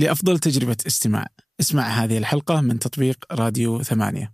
لأفضل تجربة استماع. اسمع هذه الحلقة من تطبيق راديو ثمانية.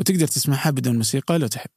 وتقدر تسمعها بدون موسيقى لو تحب.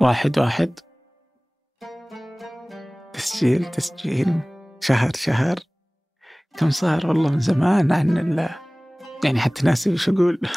واحد واحد. تسجيل تسجيل. شهر شهر. كم صار؟ والله من زمان عن ال يعني حتى ناسي وش أقول.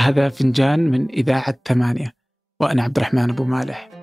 هذا فنجان من إذاعة ثمانية. وأنا عبد الرحمن أبو مالح.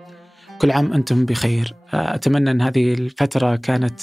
كل عام أنتم بخير. أتمنى أن هذه الفترة كانت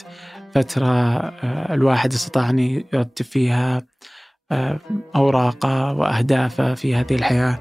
فترة آه، الواحد استطاع أن يرتب فيها آه، أوراقه وأهدافه في هذه الحياة.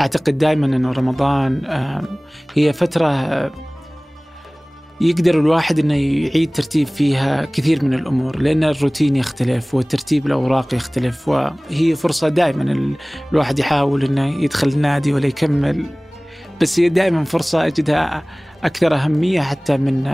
أعتقد دائما أن رمضان آه، هي فترة يقدر الواحد أنه يعيد ترتيب فيها كثير من الأمور لأن الروتين يختلف وترتيب الأوراق يختلف وهي فرصة دائما الواحد يحاول أنه يدخل النادي ولا يكمل. بس هي دائما فرصة أجدها أكثر أهمية حتى من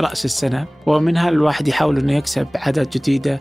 رأس السنة. ومنها الواحد يحاول إنه يكسب عادات جديدة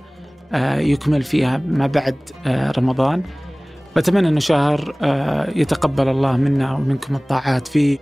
آه، يكمل فيها ما بعد آه، رمضان. فأتمنى أنه شهر آه، يتقبل الله منا ومنكم الطاعات. فيه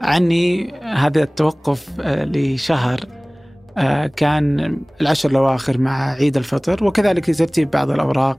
عني هذا التوقف آه، لشهر آه، كان العشر الأواخر مع عيد الفطر وكذلك لترتيب بعض الأوراق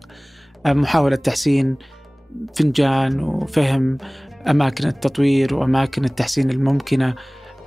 آه، محاولة تحسين فنجان وفهم أماكن التطوير وأماكن التحسين الممكنة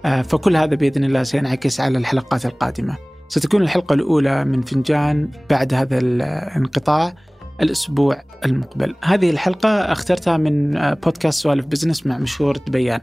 فكل هذا بإذن الله سينعكس على الحلقات القادمة. ستكون الحلقة الأولى من فنجان بعد هذا الانقطاع الأسبوع المقبل. هذه الحلقة اخترتها من بودكاست سوالف بزنس مع مشهور دبيان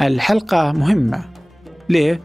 الحلقة مهمة. ليه؟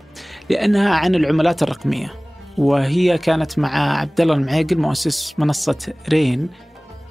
لأنها عن العملات الرقمية وهي كانت مع عبد الله المعيقل مؤسس منصة رين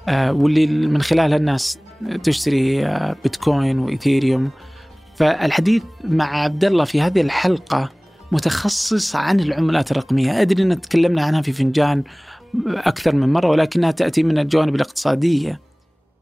آه واللي من خلالها الناس تشتري آه بيتكوين وإيثيريوم. فالحديث مع عبد الله في هذه الحلقة متخصص عن العملات الرقمية. أدري أن تكلمنا عنها في فنجان أكثر من مرة ولكنها تأتي من الجوانب الاقتصادية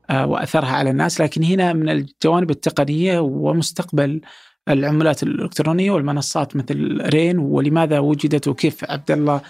آه، وأثرها على الناس. لكن هنا من الجوانب التقنية ومستقبل العملات الإلكترونية والمنصات مثل رين. ولماذا وجدت وكيف عبد الله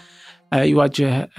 آه، يواجه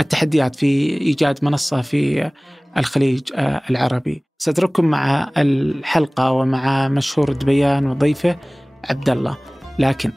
التحديات في إيجاد منصة في الخليج العربي. سأترككم مع الحلقة ومع مشهور دبيان وضيفه عبد الله، لكن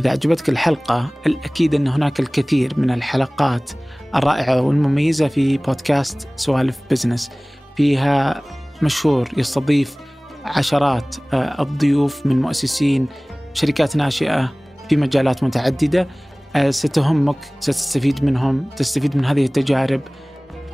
إذا عجبتك الحلقة الأكيد أن هناك الكثير من الحلقات الرائعة والمميزة في بودكاست سوالف بزنس. فيها مشهور يستضيف عشرات آه، الضيوف من مؤسسين شركات ناشئة في مجالات متعددة. آه، ستهمك ستستفيد منهم تستفيد من هذه التجارب.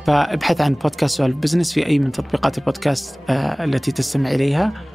فابحث عن بودكاست سوالف business في أي من تطبيقات البودكاست آه، التي تستمع إليها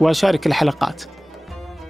وشارك الحلقات.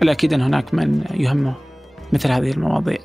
الأكيد أن هناك من يهمه مثل هذه المواضيع.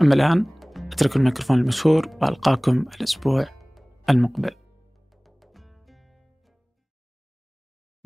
أما الآن أترك الميكروفون المشهور وألقاكم الأسبوع المقبل.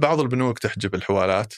بعض البنوك تحجب الحوالات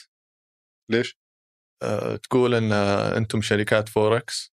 ليش؟ أه تقول إن أنتم شركات فوركس.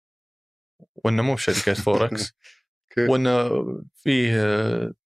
وإنه مو شركات فوركس وإنه فيه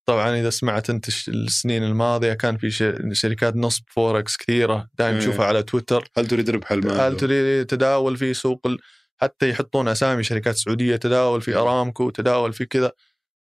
طبعا إذا سمعت أنت السنين الماضية كان في شركات نصب فوركس كثيرة دائما تشوفها إيه. على تويتر. هل تريد ربح المال؟ هل تريد تداول في سوق حتى يحطون أسامي شركات سعودية تداول في أرامكو تداول في كذا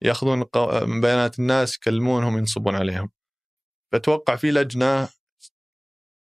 يأخذون بيانات الناس يكلمونهم ينصبون عليهم. فأتوقع في لجنة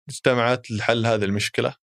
اجتمعت لحل هذه المشكلة.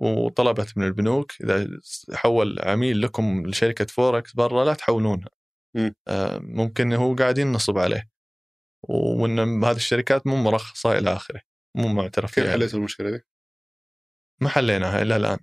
وطلبت من البنوك إذا حول عميل لكم لشركة فوركس برا لا تحولونها. آه، ممكن هو قاعدين نصب عليه. وإن هذه الشركات مو مرخصة إلى آخره مو معترف فيها. كيف حليتوا المشكلة دي؟ ما حليناها إلى الآن.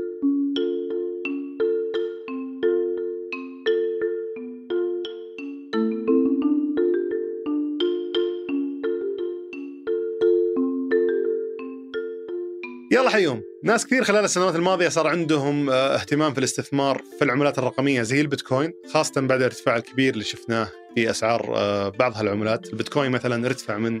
يلا حيهم ناس كثير خلال السنوات الماضية صار عندهم آه، اهتمام في الاستثمار في العملات الرقمية زي البيتكوين خاصة بعد الارتفاع الكبير اللي شفناه في أسعار آه، بعض هالعملات. البيتكوين مثلا ارتفع من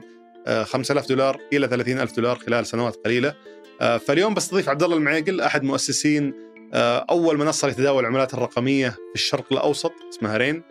5000 آه، دولار إلى 30000 دولار خلال سنوات قليلة. فاليوم بستضيف عبد الله المعيقل أحد مؤسسين أول منصة لتداول العملات الرقمية في الشرق الأوسط اسمها رين.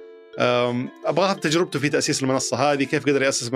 أبغى تجربته في تأسيس المنصة هذه كيف قدر يأسس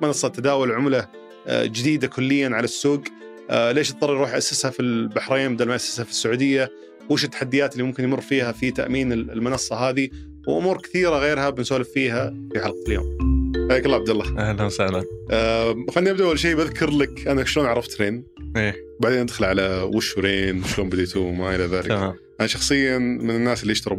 منصة تداول عملة جديدة كليا على السوق. آه ليش اضطر يروح يأسسها في البحرين بدل ما يأسسها في السعودية؟ وش التحديات اللي ممكن يمر فيها في تأمين المنصة هذه؟ وأمور كثيرة غيرها بنسولف فيها في حلقة اليوم. حياك الله عبد الله. أهلا وسهلا. آه خليني أبدأ أول شيء بذكر لك أنا شلون عرفت رين. إيه. بعدين ندخل على وش رين وشلون بديتوا وما إلى ذلك. تمام. أنا شخصيا من الناس اللي اشتروا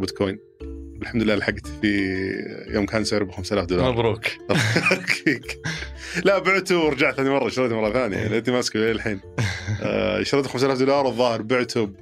بيتكوين. الحمد لله لحقت في يوم كان سعره ب 5000 دولار. مبروك. لا بعته ورجعت ثاني مرة شريته مرة ثانية لاني ماسكه لين الحين. آه، شريته ب 5000 دولار والظاهر بعته ب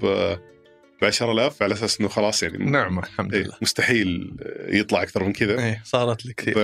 ب 10000 على أساس إنه خلاص يعني نعمة الحمد إيه لله. مستحيل يطلع أكثر من كذا. إيه صارت لي كثير.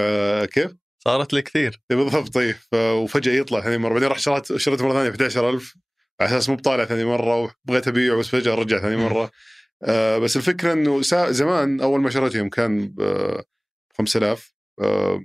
كيف؟ صارت لي كثير. إيه بالضبط طيب وفجأة يطلع ثاني مرة. بعدين رحت شريت شريت مرة ثانية ب 11000 على أساس مو بطالع ثاني مرة وبغيت ابيعه بس فجأة رجع ثاني مرة. آه بس الفكرة إنه زمان أول ما شريته يوم كان ب 5000 آه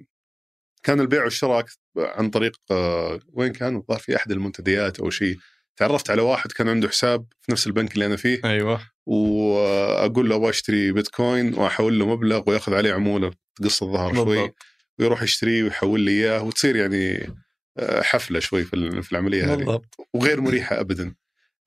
كان البيع والشراء عن طريق آه وين كان؟ الظاهر في أحد المنتديات أو شيء. تعرفت على واحد كان عنده حساب في نفس البنك اللي أنا فيه. أيوه. وأقول له أبغى أشتري بيتكوين وأحول له مبلغ ويأخذ عليه عمولة تقص الظهر شوي. ويروح يشتريه ويحول لي إياه وتصير يعني آه، حفلة شوي في ال- في العملية هذه. بالضبط. وغير مريحة ابدا.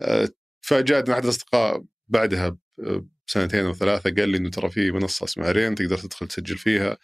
آه، فجاء أحد الأصدقاء بعدها بسنتين أو ثلاثة قال لي إنه ترى في منصة اسمها رين تقدر تدخل تسجل فيها. آه،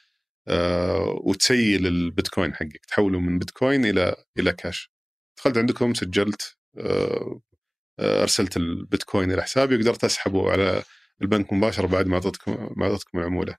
وتسيل البيتكوين حقك تحوله من بيتكوين إلى إلى كاش دخلت عندكم سجلت آه، آه، أرسلت البيتكوين إلى حسابي وقدرت أسحبه على البنك مباشرة بعد ما اعطيتكم ما اعطيتكم العموله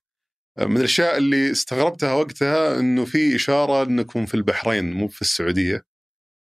آه، من الأشياء اللي استغربتها وقتها إنه في إشارة إنكم في البحرين مو في السعودية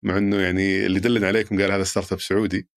مع إنه يعني اللي دلنا عليكم قال هذا startup سعودي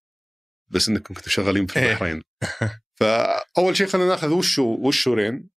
بس إنكم كنتوا شغالين في إيه. البحرين. فأول شيء خلينا ناخذ وش وش Rain؟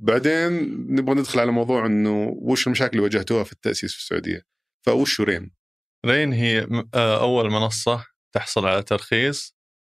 بعدين نبغى ندخل على موضوع إنه وش المشاكل اللي واجهتوها في التأسيس في السعودية فوش رين رين هي آه، أول منصة تحصل على ترخيص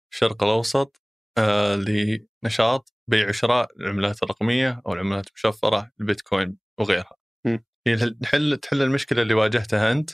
في الشرق الأوسط آه، لنشاط بيع وشراء العملات الرقمية أو العملات المشفرة البيتكوين وغيرها. م. هي تحل تحل المشكلة اللي واجهتها أنت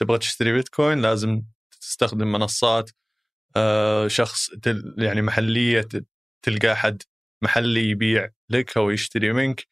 تبغى تشتري بيتكوين لازم تستخدم منصات آه، شخص يعني محلية تلقى احد محلي يبيع لك أو يشتري منك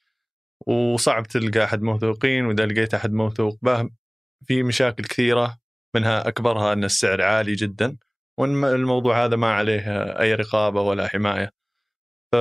وصعب تلقى أحد موثوقين وإذا لقيت أحد موثوق به في مشاكل كثيرة منها أكبرها أن السعر عالي جدا وإن الموضوع هذا ما عليه أي رقابة ولا حماية. ف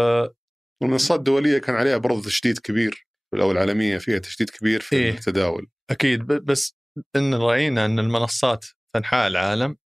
والمنصات الدوليه كان عليها برضه تشديد كبير أو العالمية فيها تشديد كبير في إيه. التداول أكيد بس إن رأينا إن المنصات في انحاء العالم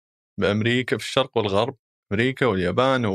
بأمريكا في الشرق والغرب أمريكا واليابان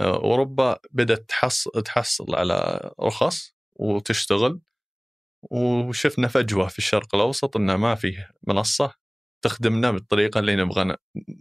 واوروبا بدأت تحص تحصل على رخص وتشتغل وشفنا فجوة في الشرق الأوسط إنه ما فيه منصة تخدمنا بالطريقة اللي نبغى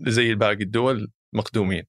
زي باقي الدول مخدومين.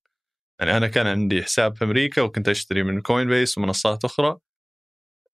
يعني أنا كان عندي حساب في أمريكا وكنت أشتري من Coinbase ومنصات أخرى.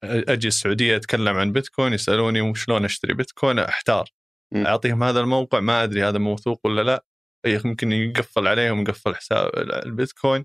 أجي السعودية أتكلم عن بيتكوين يسألوني وشلون أشتري بيتكوين؟ أحتار. م. أعطيهم هذا الموقع ما أدري هذا موثوق ولا لا. يمكن يقفل عليهم يقفل حساب البيتكوين.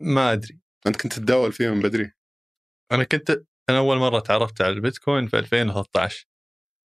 ما أدري. أنت كنت تتداول فيها من بدري؟ أنا كنت أنا أول مرة تعرفت على البيتكوين في 2013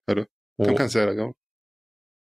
حلو. و... كم كان سعرها قبل؟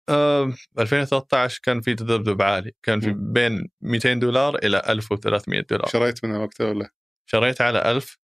آه 2013 كان في تذبذب عالي. كان في. بين 200 دولار إلى 1300 دولار. شريت منها وقتها ولا؟ شريت على 1000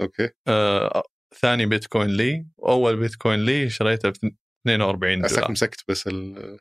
أوكي. آه ثاني بيتكوين لي. واول بيتكوين لي شريته ب 42 عساك دولار. مسكت بس ال...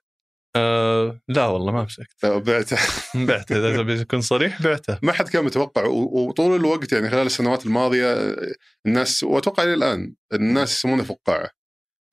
آه لا والله ما مسكت. لا، بعته. بعته إذا تبي تكون صريح بعته. ما حد كان متوقع وطول الوقت يعني خلال السنوات الماضية آه، الناس وأتوقع إلى الآن الناس يسمونه فقاعة.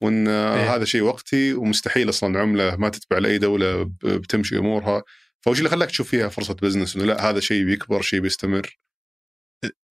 وإن إيه. هذا شيء وقتي ومستحيل أصلا عمله ما تتبع لأي دولة بتمشي أمورها. فوش اللي خلاك تشوف فيها فرصة بزنس إنه لا هذا شيء بيكبر شيء بيستمر.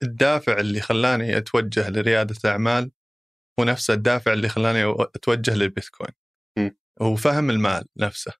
الدافع اللي خلاني أتوجه لريادة أعمال هو نفس الدافع اللي خلاني أتوجه للبيتكوين. م. هو فهم المال نفسه.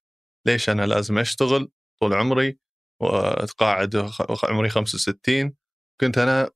ليش أنا لازم أشتغل طول عمري وأتقاعد عمري 65 كنت أنا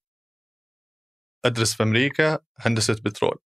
أدرس في أمريكا هندسة بترول.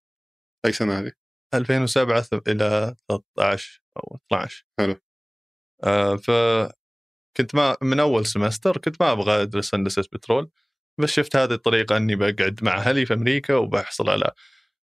أي سنة هذه؟ 2007 ث- إلى 13 أو 12 حلو. آه فكنت ما من أول سمستر كنت ما أبغى أدرس هندسة بترول بس شفت هذه الطريقة إني بقعد مع أهلي في أمريكا وبحصل على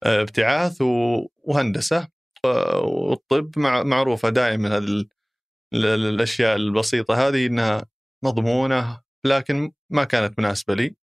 آه، ابتعاث وهندسة. والطب مع معروفة دائما ال- ال- الأشياء البسيطة هذه إنها مضمونة لكن ما كانت مناسبة لي.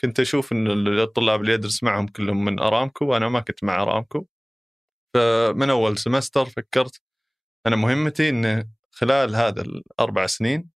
كنت أشوف إن الطلاب اللي ادرس معهم كلهم من أرامكو وأنا ما كنت مع أرامكو. فمن أول سمستر فكرت أنا مهمتي إن خلال هذا الأربع سنين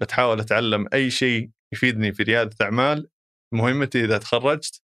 بتحاول أتعلم أي شيء يفيدني في ريادة أعمال. مهمتي إذا تخرجت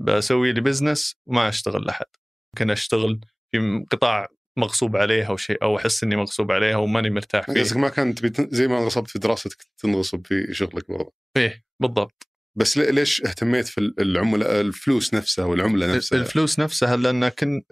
بسوي لي بزنس وما أشتغل لأحد. ممكن أشتغل في قطاع مغصوب عليها أو شيء أو أحس إني مغصوب عليها وماني مرتاح فيه. قصدك ما تبي تن- زي ما انغصبت في دراستك تنغصب في شغلك برضه. إيه بالضبط. بس لي- ليش اهتميت في ال- العملة الفلوس نفسها والعملة نفسها؟ الفلوس نفسها لأن كن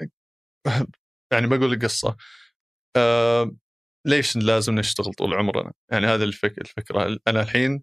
يعني بقول لك قصه آه ليش لازم نشتغل طول عمرنا؟ يعني هذا الفك... الفكرة. أنا الحين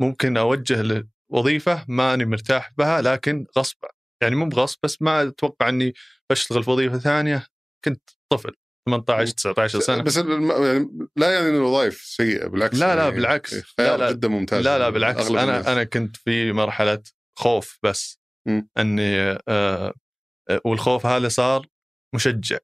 ممكن أوجه لوظيفة ماني مرتاح بها لكن غصب يعني مو بغصب بس ما أتوقع إني بشتغل في وظيفة ثانية كنت طفل 18 19 سنة بس يعني لا يعني ان الوظائف سيئة بالعكس لا لا يعني بالعكس خيار لا لا جدا ممتاز لا لا بالعكس أغلب أنا الناس. أنا كنت في مرحلة خوف بس مم. إني آه آه، والخوف هذا صار مشجع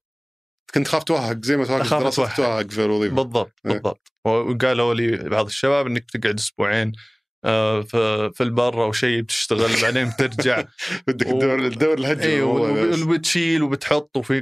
كنت خاف توهق زي ما توهق أتوهق. توهق في الوظيفة بالضبط إيه. بالضبط وقالوا لي بعض الشباب إنك تقعد أسبوعين في في البر أو شيء بتشتغل بعدين بترجع. بدك و- الدور الدور الهجر اي والله بس. وبتشيل وبتحط وفي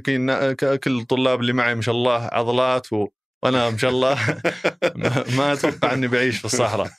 كل الطلاب اللي معي ما شاء الله عضلات و... وأنا ما شاء الله ما- أتوقع إني بعيش في الصحراء.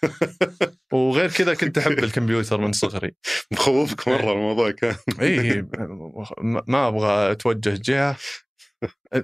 وغير كذا كنت أحب الكمبيوتر من صغري. مخوفك مرة الموضوع كان. اي ما ما أبغى أتوجه جهة.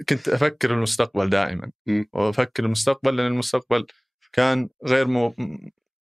كنت أفكر المستقبل دائما. وأفكر المستقبل لأن المستقبل كان غير مو...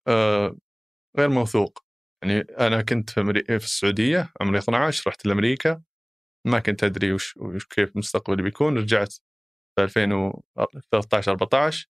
آه غير موثوق. يعني أنا كنت في, أمري... في السعودية عمري 12 رحت لأمريكا. ما كنت أدري وش, وش كيف مستقبلي بيكون. رجعت في 2013 14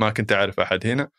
ما كنت أعرف أحد هنا.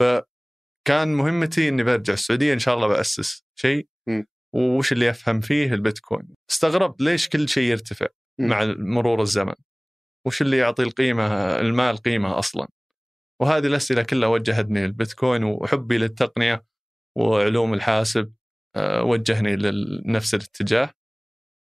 فكان مهمتي إني برجع السعودية إن شاء الله بأسس شيء. وش اللي أفهم فيه؟ البيتكوين. استغربت ليش كل شيء يرتفع. مع مرور الزمن. وش اللي يعطي القيمة المال قيمة أصلا؟ وهذه الأسئلة كلها وجهتني للبيتكوين وحبي للتقنية وعلوم الحاسب آه، وجهني لنفس الاتجاه.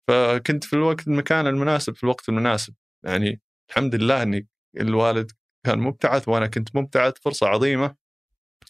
فكنت في الوقت المكان المناسب في الوقت المناسب. يعني الحمد لله إني الوالد كان مبتعث وأنا كنت مبتعث فرصة عظيمة.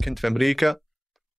كنت في أمريكا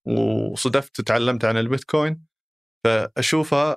وصدفت وتعلمت عن البيتكوين. فأشوفها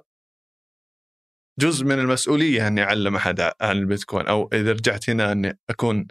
جزء من المسؤولية إني أعلم أحد عن البيتكوين أو إذا رجعت هنا إني أكون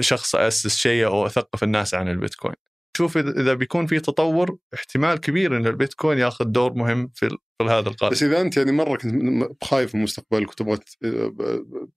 شخص اسس شيء أو أثقف الناس عن البيتكوين. شوف إذا بيكون في تطور احتمال كبير إن البيتكوين ياخذ دور مهم في في هذا القرن. بس إذا أنت يعني مرة كنت خايف من مستقبلك وتبغى ت-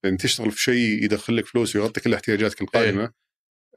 يعني تشتغل في شيء يدخل لك فلوس ويغطي كل احتياجاتك القائمة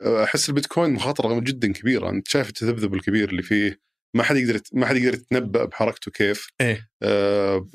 أحس البيتكوين مخاطرة جدا كبيرة. أنت شايف التذبذب الكبير اللي فيه ما حد يقدر ما حد يقدر يتنبأ بحركته كيف. إيه. آه،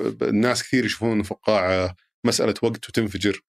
كثير يشوفون فقاعة مسألة وقت وتنفجر.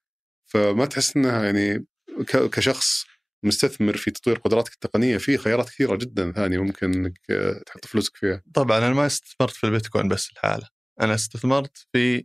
فما تحس إنها يعني كشخص مستثمر في تطوير قدراتك التقنية في خيارات كثيرة جدا ثانية ممكن إنك آه، تحط فلوسك فيها. طبعا أنا ما استثمرت في البيتكوين بس الحاله أنا استثمرت في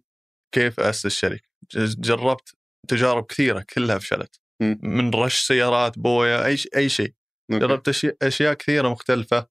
كيف أسس شركه ج- جربت تجارب كثيرة كلها فشلت. من رش سيارات بويا أي أي شيء. جربت أشي- أشياء كثيرة مختلفة.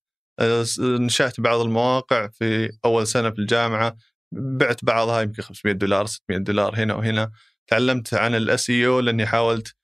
س- نشأت بعض المواقع في أول سنة في الجامعة. بعت بعضها يمكن 500 دولار 600 دولار هنا وهنا. تعلمت عن ال SEO لأني حاولت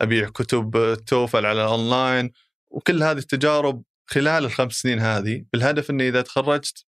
أبيع كتب TOEFL على الاونلاين وكل هذه التجارب خلال الخمس سنين هذه بالهدف إني إذا تخرجت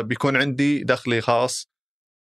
بيكون عندي دخلي خاص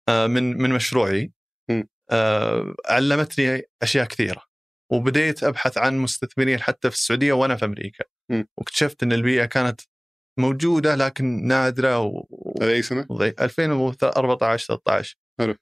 آه، من من مشروعي. آه، علمتني أشياء كثيرة وبديت أبحث عن مستثمرين حتى في السعودية وأنا في أمريكا. واكتشفت إن البيئة كانت موجودة لكن نادرة و... هذا أي سنة؟ وضي- 2014 13 حلو.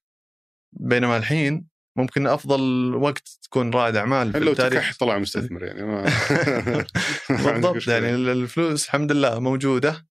بينما الحين ممكن أفضل وقت تكون رائد أعمال في لو التاريخ تكح طلع مستثمر يعني ما بالضبط. يعني الفلوس الحمد لله موجودة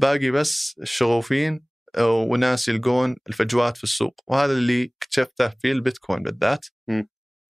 باقي بس الشغوفين وناس يلقون الفجوات في السوق وهذا اللي اكتشفته في البيتكوين بالذات.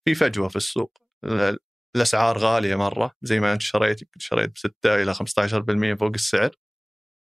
في فجوة في السوق ال- الأسعار غالية مرة زي ما أنت شريت شريت ب 6 إلى 15% فوق السعر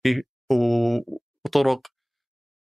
في وطرق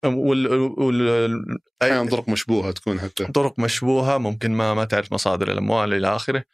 وال, وال... أحيانا طرق مشبوهة تكون حتى. طرق مشبوهة ممكن ما ما تعرف مصادر الأموال إلى آخره.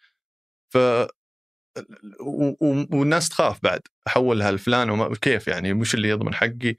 ف و- و- والناس تخاف بعد احولها لفلان وما كيف يعني؟ مش اللي يضمن حقي؟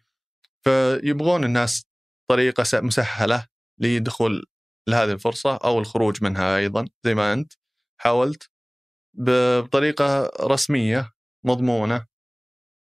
فيبغون الناس طريقة مسهلة لدخول لهذه الفرصة أو الخروج منها أيضا زي ما أنت حاولت بطريقة رسمية مضمونة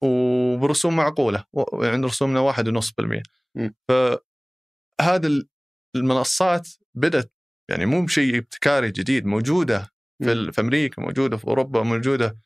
وبرسوم معقولة و- يعني رسومنا واحد ونص بالمية. مم. فهذا ال- المنصات بدأت يعني مو بشيء ابتكاري جديد موجودة في, في أمريكا موجودة في أوروبا موجودة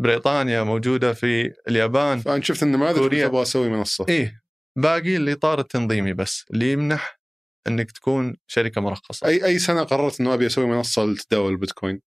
بريطانيا موجودة في اليابان فأنا شفت النماذج كوريا. قلت أبغى أسوي منصة. إيه باقي الاطار التنظيمي بس اللي يمنح إنك تكون شركة مرخصة. أي أي سنة قررت إنه أبي أسوي منصة لتداول البيتكوين؟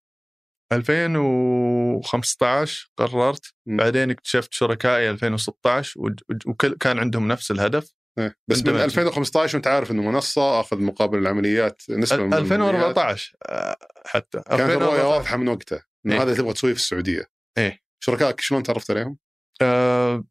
2015 قررت مم. بعدين اكتشفت شركائي 2016 وج- وكل كان عندهم نفس الهدف إيه. بس من اندمج. 2015 وأنت عارف إنه منصة أخذ مقابل العمليات نسبة من العمليات. 2014 آه، حتى كانت الرؤية 2014. واضحة من وقتها إنه إيه. هذا تبغى تسويه في السعودية إيه. شركائك شلون تعرفت عليهم؟ آه،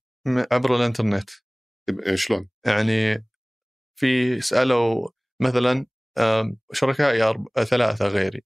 عبر الإنترنت إيه، شلون؟ يعني في سألوا مثلا شركائي أرب- ثلاثة غيري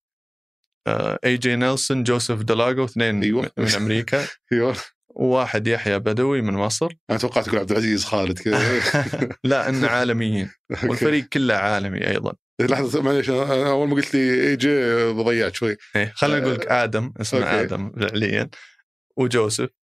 AJ نيلسون جوزيف دلاغو اثنين أيوة. من أمريكا أيوه وواحد يحيى بدوي من مصر. أنا توقعت تقول عبد العزيز خالد كذا. لا ان عالميين. والفريق كله عالمي أيضا. لحظة معليش أول ما قلت لي AJ ضيعت شوي. إيه، خلينا نقول لك آدم اسمه okay. آدم فعليا.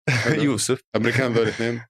حلو. يوسف. أمريكان ذول الاثنين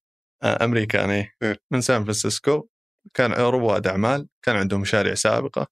آه، امريكاني إيه. من سان فرانسيسكو. كان رواد أعمال. كان عندهم مشاريع سابقة.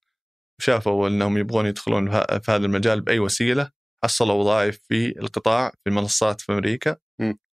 وشافوا إنهم يبغون يدخلون في هذا المجال بأي وسيلة. حصلوا وظائف في القطاع في منصات في أمريكا.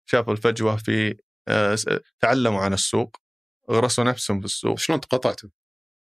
شافوا الفجوة في آه، تعلموا عن السوق غرسوا نفسهم في السوق. شلون تقاطعتوا؟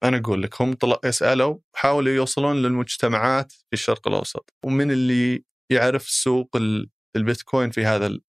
أنا أقول لك هم طلع يسألوا حاولوا يوصلون للمجتمعات في الشرق الأوسط. ومن اللي يعرف سوق ال- البيتكوين في هذا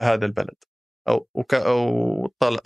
هذا البلد. أو وك أو طل...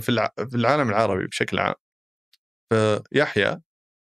في الع... في العالم العربي بشكل عام. فيحيى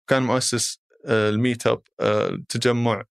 كان مؤسس آه، ال meetup آه، التجمع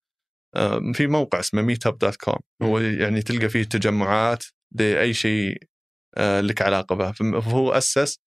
في موقع اسمه Meetup.com هو يعني تلقى فيه تجمعات لأي شيء آه، لك علاقة به فهو أسس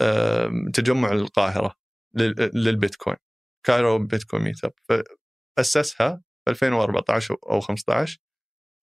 آه، تجمع القاهرة لل- للبيتكوين. Cairo Bitcoin Meetup فأسسها في 2014 أو 15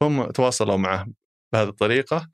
هم تواصلوا معه بهذه الطريقة.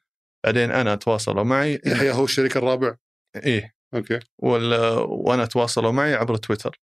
بعدين أنا تواصلوا معي. يحيى هو الشريك الرابع؟ إيه. okay. وال... وأنا تواصلوا معي عبر تويتر.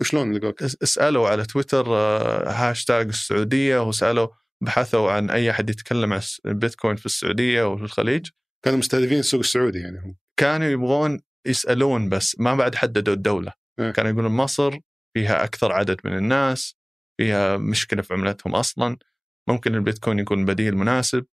وشلون لقوك؟ أس- اسألوا على تويتر آه، هاشتاج السعودية وسألوا بحثوا عن أي أحد يتكلم عن البيتكوين في السعودية وفي الخليج. كانوا مستهدفين السوق السعودي يعني هم. كانوا يبغون يسألون بس ما بعد حددوا الدولة. إيه. كانوا يقولون مصر فيها أكثر عدد من الناس فيها مشكلة في عملتهم أصلا. ممكن البيتكوين يكون بديل مناسب.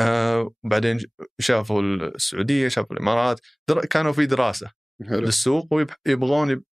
آه بعدين شافوا السعودية شافوا الإمارات در... كانوا في دراسة حلو. للسوق ويبغون يب-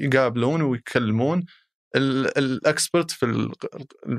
يقابلون ويكلمون ال- ال expert في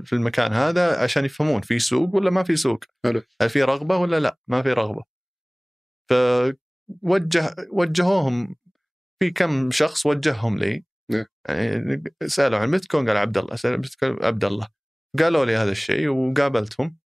في المكان هذا عشان يفهمون في سوق ولا ما في سوق. حلو. هل في رغبة ولا لا؟ ما في رغبة. فوجه وجهوهم في كم شخص وجههم لي. نعم. يعني سألوا عن بيتكوين قال عبد الله بيتكوين عبد الله قالوا لي هذا الشيء وقابلتهم.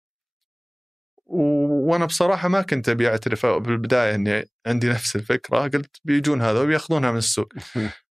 و- وأنا بصراحة ما كنت أبي أعترف بالبدايه إني عندي نفس الفكرة. قلت بيجون هذا وبيأخذونها من السوق.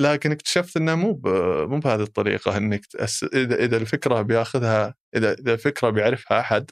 لكن اكتشفت انه مو مو بهذه الطريقة إنك تأس... إذا إذا الفكرة بياخذها إذا إذا الفكرة بيعرفها أحد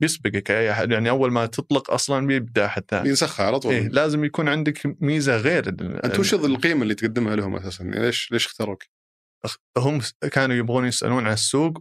بيسبقك أي أحد يعني أول ما تطلق أصلا بيبدأ احد ثاني بينسخها على طول إيه لازم يكون عندك ميزة غير أنت وش القيمة اللي تقدمها لهم أساسا؟ يعني ليش ليش اختاروك؟ هم كانوا يبغون يسألون عن السوق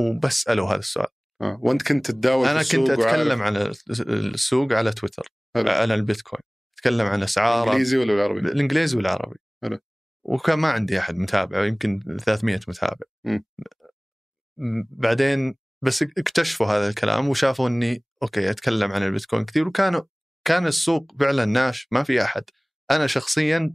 وبس سألوا هذا السؤال آه. وأنت كنت تتداول في أنا كنت أتكلم عن السوق على تويتر حلو. على البيتكوين أتكلم عن اسعاره الانجليزي ولا العربي؟ الإنجليزي والعربي حلو. وكان ما عندي أحد متابع يمكن 300 متابع. م- بعدين بس اكتشفوا هذا الكلام وشافوا إني okay أتكلم عن البيتكوين كثير وكانوا كان السوق فعلا ناشئ ما في أحد. أنا شخصيا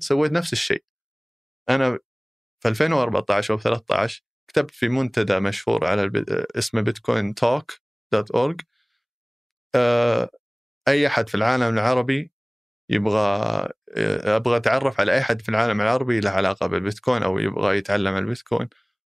سويت نفس الشيء. أنا في 2014 أو 13 كتبت في منتدى مشهور على البي... اسمه بيتكوين توك dot org أي أحد في العالم العربي يبغى أبغى أتعرف على أي احد في العالم العربي له علاقة بالبيتكوين أو يبغى يتعلم البيتكوين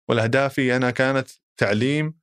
والأهدافي أنا كانت تعليم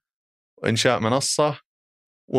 وانشاء منصة و...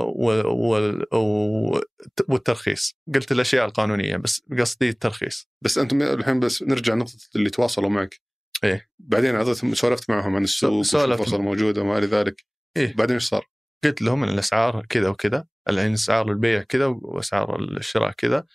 و... و... و... والترخيص قلت الأشياء القانونية بس قصدي الترخيص بس أنتم الحين بس نرجع نقطه اللي تواصلوا معك إيه. بعدين اعطيتهم سولفت معهم عن السوق. الفرصة الموجودة وما إلى ذلك إيه. بعدين إيش صار؟ قلت لهم إن الأسعار كذا وكذا الحين اسعار البيع كذا واسعار الشراء كذا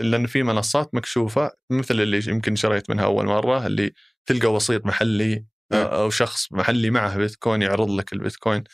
لأن في منصات مكشوفة مثل اللي يمكن شريت منها أول مرة اللي تلقى وسيط محلي نعم. أو شخص محلي معه بيتكوين يعرض لك البيتكوين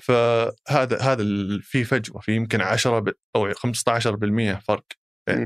فهذا هذا في فجوة في يمكن 10 ب- أو 15% فرق.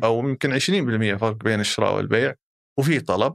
أو يمكن 20% فرق بين الشراء والبيع وفي طلب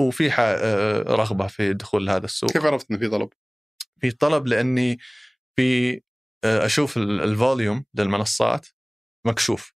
وفي ح- آه، رغبة في دخول هذا السوق كيف عرفت انه في طلب؟ في طلب لأني في آه، أشوف ال- الفوليوم للمنصات مكشوف.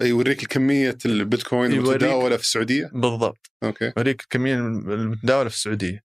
يوريك كميه البيتكوين يوريك- المتداولة في السعودية؟ بالضبط. okay. يوريك الكمية المتداولة في السعودية.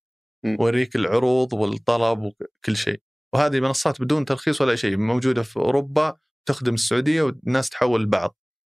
مم. ويوريك العروض والطلب وكل شيء. وهذه منصات بدون ترخيص ولا شيء موجودة في أوروبا تخدم السعودية والناس تحول لبعض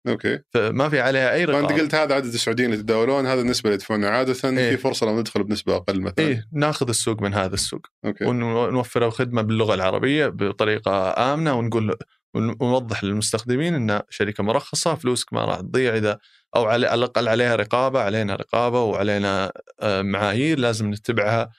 okay. فما في عليها أي فانت رقابة. قلت هذا عدد السعوديين اللي يتداولون هذا النسبة اللي يدفعونها عاده إيه. في فرصة لو ندخل بنسبة أقل مثلا. إيه ناخذ السوق من هذا السوق. okay. ونوفر خدمة باللغة العربية بطريقة آمنة ونقول ونوضح للمستخدمين إن شركة مرخصة فلوسك ما راح تضيع. إذا أو على على الأقل عليها رقابة علينا رقابة وعلينا آه، معايير لازم نتبعها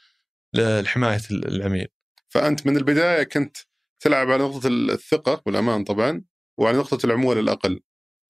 لحماية العميل. فأنت من البداية كنت تلعب على نقطة الثقة والأمان طبعا وعلى نقطة العمولة الأقل.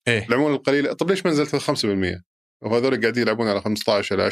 إيه. العموله القليله طب ليش ما نزلت 5% وهذول قاعدين يلعبون على 15 إلى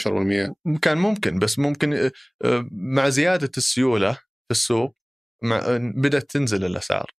10% كان ممكن بس ممكن آه، آه، مع زيادة السيولة في السوق مع بدأت تنزل الأسعار.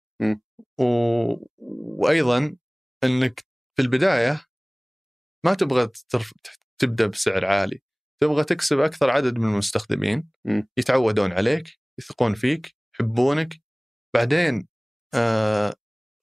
و... وأيضا إنك في البداية ما تبغى ترف... تبدأ بسعر عالي. تبغى تكسب أكثر عدد من المستخدمين. مم. يتعودون عليك يثقون فيك يحبونك. بعدين آه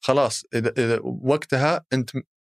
خلاص إذا إذا وقتها أنت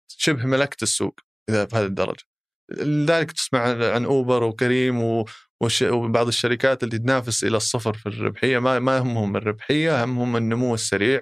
شبه ملكت السوق إذا بهذه الدرجة. لذلك تسمع عن اوبر وكريم و... وش... وبعض الشركات اللي تنافس إلى الصفر في الربحية ما ما همهم الربحية همهم النمو السريع.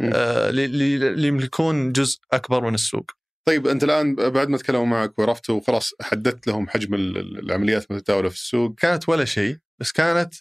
آه اللي يملكون جزء أكبر من السوق. طيب أنت الآن بعد ما تكلموا معك وعرفتوا وخلاص حددت لهم حجم ال- ال- العمليات المتداولة في السوق. كانت ولا شيء بس كانت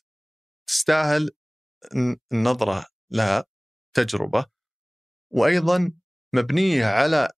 تستاهل النظرة لها تجربة. وأيضا مبنية على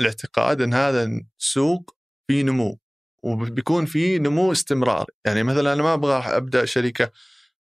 الاعتقاد أن هذا السوق فيه نمو وبيكون فيه نمو استمرار. يعني مثلا أنا ما أبغى أبدأ شركة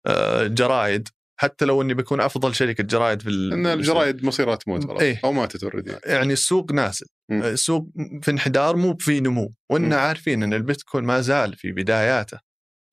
آه، جرايد حتى لو إني بكون أفضل شركة جرايد في إن الجرايد مصيرها تموت خلاص إيه. أو ماتت already يعني السوق نازل. السوق في انحدار مو في نمو. وإنا مم. عارفين إن البيتكوين ما زال في بداياته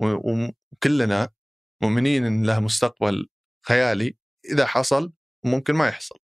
وكلنا مؤمنين إن له مستقبل خيالي. إذا حصل ممكن ما يحصل.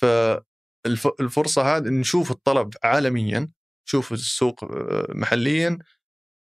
فالفرصه هذه نشوف الطلب عالميا نشوف السوق آه، محليا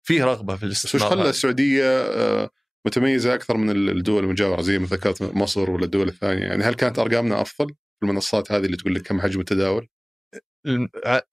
فيه رغبة في بس وش الاستثمار خلى. السعودية آه، متميزة أكثر من الدول المجاورة زي ما ذكرت مصر ولا الدول الثانية يعني هل كانت أرقامنا أفضل في المنصات هذه اللي تقول لك كم حجم التداول؟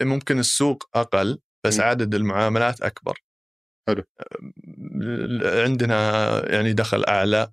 ممكن السوق أقل بس مم. عدد المعاملات أكبر حلو. عندنا يعني دخل أعلى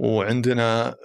وعندنا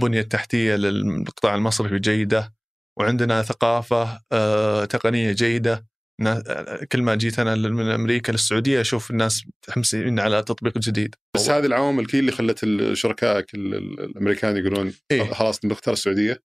بنية تحتية للقطاع المصرفي جيده وعندنا ثقافة آه، تقنية جيدة. نا- كل ما جيت أنا من أمريكا للسعودية أشوف الناس متحمسين على تطبيق جديد. بس هذه العوامل كي اللي خلت شركائك ال- ال- الأمريكان يقولون إيه؟ خلاص نختار السعودية؟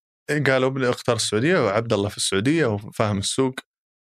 قالوا بنختار السعودية وعبد الله في السعودية وفاهم السوق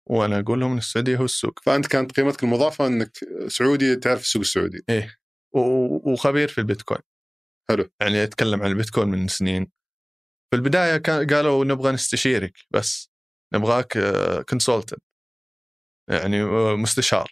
وأنا أقول لهم إن السعودية هو السوق. فأنت كانت قيمتك المضافة إنك سعودي تعرف السوق السعودي. و- وخبير في البيتكوين. حلو. يعني أتكلم عن البيتكوين من سنين. في البداية كان قالوا نبغى نستشيرك بس نبغاك consultant يعني آه، مستشار.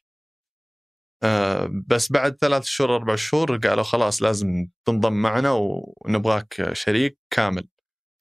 آه، بس بعد ثلاث شهور أربع شهور قالوا خلاص لازم تنضم معنا ونبغاك شريك كامل.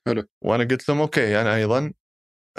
حلو. وأنا قلت لهم okay أنا أيضا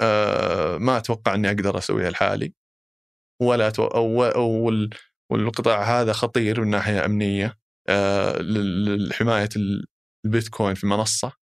آه، ما أتوقع إني أقدر أسويها لحالي. ولا أتو... أو... أو... وال... والقطاع هذا خطير من ناحية أمنية. آه، لحماية ال- البيتكوين في منصة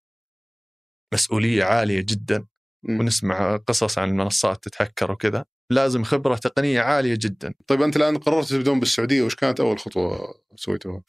مسؤولية عالية جدا. ونسمع قصص عن المنصات تتهكر وكذا لازم خبرة تقنية عالية جدا طيب أنت الآن قررت تبدون بالسعودية وش كانت أول خطوة سويتوها؟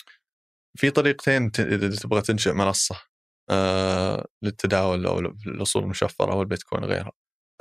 في طريقتين إذا تبغى تنشئ منصة آه، للتداول أو الاصول المشفرة أو البيتكوين وغيرها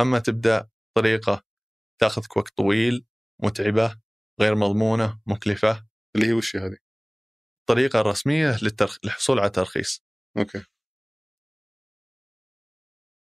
أما تبدأ طريقة تأخذك وقت طويل متعبة غير مضمونة مكلفة اللي هي وش هذه؟ الطريقة الرسمية للترخ... للحصول على ترخيص okay.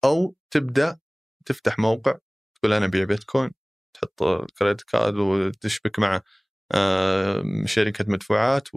أو تبدأ تفتح موقع تقول أنا أبيع بيتكوين تحط credit card وتشبك مع آه، شركة مدفوعات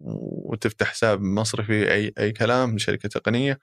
وتفتح حساب مصرفي أي أي كلام لشركه تقنية.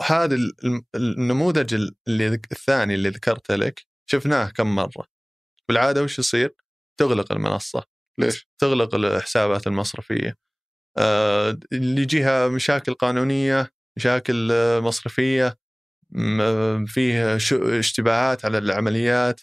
وهذا النموذج اللي الثاني اللي ذكرته لك شفناه كم مرة. بالعادة وش يصير؟ تغلق المنصة. ليش؟ تغلق الحسابات المصرفية آه، اللي يجيها مشاكل قانونية مشاكل آه، مصرفية فيه اشتباهات على العمليات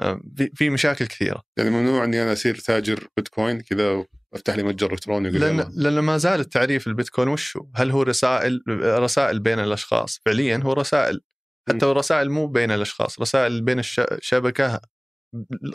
آه، في- في مشاكل كثيرة يعني ممنوع إني أنا أصير تاجر بيتكوين كذا وأفتح لي متجر إلكتروني لأن. لأن ما زال التعريف البيتكوين وش هو؟ هل هو رسائل رسائل بين الأشخاص؟ فعليا هو رسائل حتى الرسائل مو بين الأشخاص رسائل بين الش- الشبكه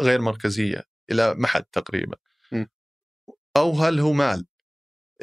غير مركزية إلى ما حد تقريبا. أو هل هو مال؟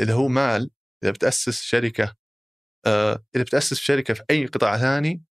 إذا هو مال إذا بتأسس شركة آه إذا بتأسس شركة في أي قطاع ثاني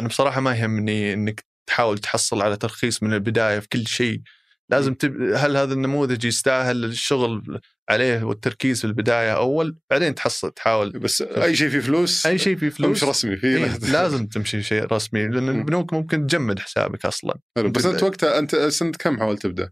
أنا بصراحة ما يهمني إنك تحاول تحصل على ترخيص من البداية في كل شيء. لازم تب... هل هذا النموذج يستاهل الشغل عليه والتركيز في البداية أول؟ بعدين تحصل تحاول بس أي شيء فيه فلوس أي شيء فيه فلوس مش رسمي فيه إيه لازم تمشي شيء رسمي لأن م. البنوك ممكن تجمد حسابك أصلا. بس أنت وقتها أنت سنة كم حاولت تبدأ؟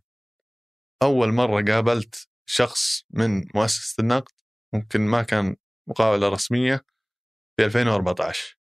أول مرة قابلت شخص من مؤسسة النقد ممكن ما كان مقابلة رسمية في 2014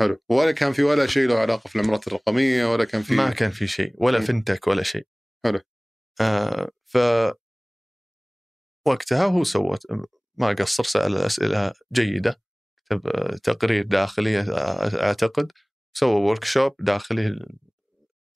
حلو ولا كان في ولا شيء له علاقة في العملات الرقمية ولا كان في ما كان في شيء ولا م. فنتك ولا شيء حلو. آه ف وقتها هو سوى ما قصر سأل أسئلة جيدة كتب آه، تقرير داخلي آه، أعتقد سوى workshop داخلي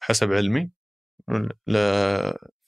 حسب علمي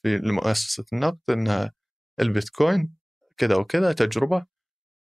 في لمؤسسة النقد إنها البيتكوين كذا وكذا تجربة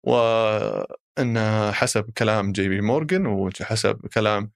وإنها حسب كلام جي بي مورغان وحسب كلام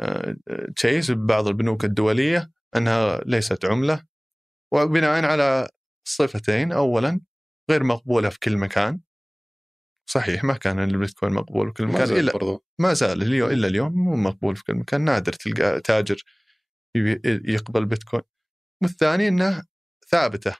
آه، تشيس ببعض البنوك الدولية إنها ليست عملة. وبناء على صفتين اولا غير مقبولة في كل مكان. صحيح ما كان البيتكوين مقبول في كل ما مكان زال إلا برضو. ما زال اليوم إلا اليوم مو مقبول في كل مكان نادر تلقى تاجر يقبل بيتكوين. والثاني إنه ثابتة.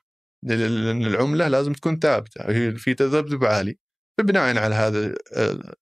العملة لازم تكون ثابتة. هي في تذبذب عالي. فبناء على هذا ال-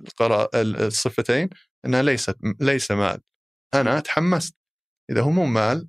القرار الصفتين إنها ليست ليس مال. أنا تحمست. إذا هو مو مال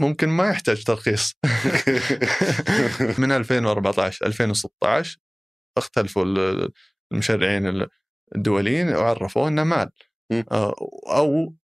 ممكن ما يحتاج ترخيص. من 2014 2016 اختلفوا ال- المشرعين الدوليين وعرفوا إنه مال. آه، أو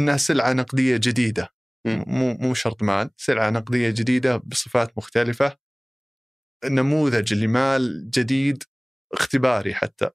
انها سلعه نقدية جديدة. مو مو شرط مال سلعه نقدية جديدة بصفات مختلفة نموذج لمال جديد اختباري حتى.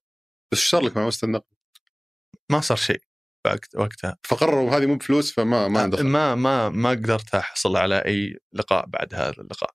بس صار لك مع مؤسسه النقد؟ ما صار شيء وقت وقتها. فقرروا هذه مو بفلوس فما ما ندخل ما ما ما قدرت أحصل على أي لقاء بعد هذا اللقاء.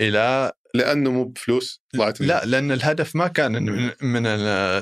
إلى لأنه مو بفلوس؟ طلعت لا لأن الهدف ما كان من, من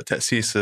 تأسيس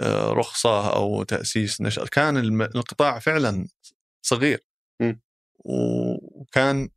آه، رخصة أو تأسيس نشر كان القطاع فعلا صغير م. وكان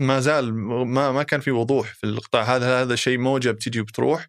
ما زال ما ما كان في وضوح في القطاع هذا هذا شيء موجه بتجي وبتروح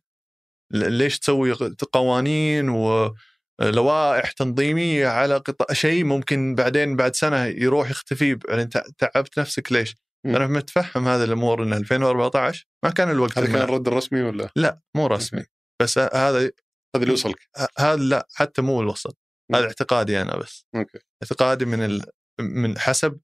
ليش تسوي قوانين ولوائح تنظيمية على قطاع شيء ممكن بعدين بعد سنة يروح يختفي يعني تع- تعبت نفسك ليش؟ م. أنا متفهم هذه الأمور إن 2014 ما كان الوقت هذا كان. الرد الرسمي ولا؟ لا مو رسمي. بس هذا هذا اللي وصلك هذا لا حتى مو الوسط م. هذا اعتقادي أنا بس okay اعتقادي من. من حسب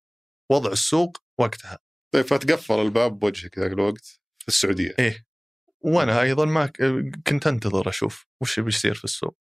وضع السوق وقتها. طيب فتقفل الباب بوجهك ذاك الوقت في السعودية. إيه. وأنا أيضا ما كنت أنتظر أشوف وش بيصير في السوق.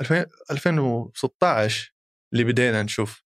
2000 2016 اللي بدينا نشوف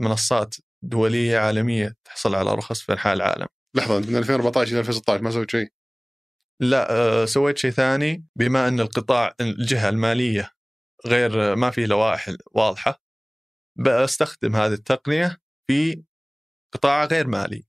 منصات دولية عالمية تحصل على رخص في أنحاء العالم. لحظة من 2014 إلى 2016 ما سويت شيء؟ لا آه، سويت شيء ثاني بما أن القطاع الجهة المالية غير ما في لوائح واضحة. بستخدم هذه التقنية في قطاع غير مالي.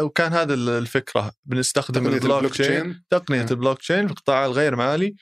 وكان هذا ال- الفكرة بنستخدم تقنية البلوك تشين تقنية. البلوك تشين في القطاع الغير مالي.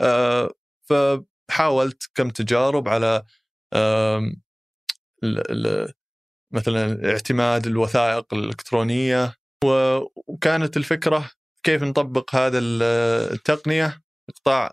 آه، فحاولت كم تجارب على ال- ال- مثلا اعتماد الوثائق الإلكترونية. وكانت الفكرة كيف نطبق هذا ال- التقنية في قطاع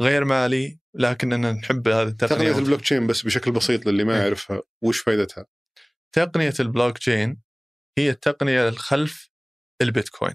غير مالي. لكننا نحب هذه التقنيه تقنية البلوك تشين بس بشكل بسيط للي ما إيه. يعرفها وش فائدتها؟ تقنية البلوك تشين هي التقنية الخلف البيتكوين.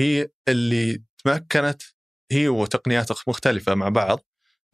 هي اللي تمكنت هي وتقنيات مختلفة مع بعض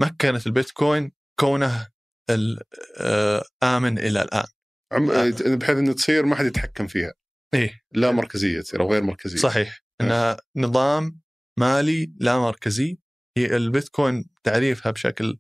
مكنت البيتكوين كونه ال- آه، آمن إلى الآن. عم... آه. بحيث إنه تصير ما حد يتحكم فيها. إيه. لا مركزية تصير أو غير مركزية. صحيح. إنها نظام مالي لا مركزي هي البيتكوين تعريفها بشكل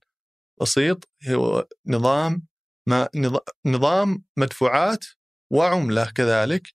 بسيط هو نظام ما نظ- نظام مدفوعات وعملة كذلك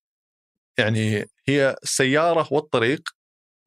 يعني هي السيارة والطريق.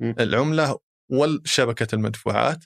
العملة والشبكة المدفوعات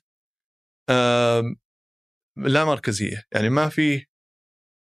لا مركزية يعني ما في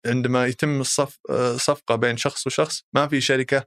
عندما يتم الصف صفقة بين شخص وشخص ما في شركة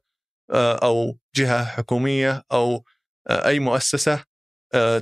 آه، أو جهة حكومية أو آه، أي مؤسسة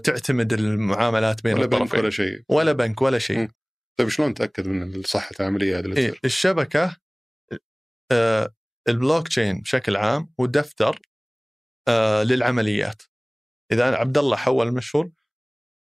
تعتمد المعاملات بين ولا بنك الطرفين ولا شيء ولا بنك ولا شيء. طيب شلون تأكد من صحة العملية هذه اللي إيه تصير؟ الشبكة آه، البلوك تشين بشكل عام هو دفتر آه، للعمليات إذا عبد الله حول المشهور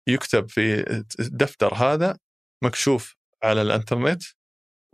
يكتب في الدفتر هذا مكشوف على الإنترنت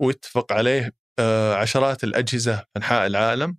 ويتفق عليه آه، عشرات الأجهزة في انحاء العالم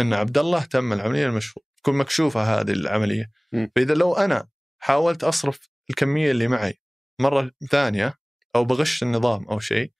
إن عبد الله تم العملية المشهور تكون مكشوفة هذه العملية مم. فإذا لو أنا حاولت أصرف الكمية اللي معي مرة ثانية أو بغش النظام أو شيء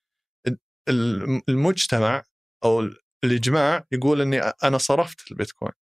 ال- المجتمع أو الإجماع يقول إني أنا صرفت البيتكوين.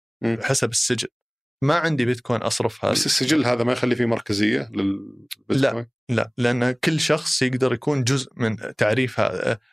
حسب السجل ما عندي بيتكوين اصرف هذا بس السجل هذا ما يخلي فيه مركزية للبيتكوين لا لأن كل شخص يقدر يكون جزء من تعريف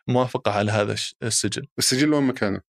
موافقة على هذا السجل السجل وين مكانه؟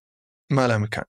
ما له مكان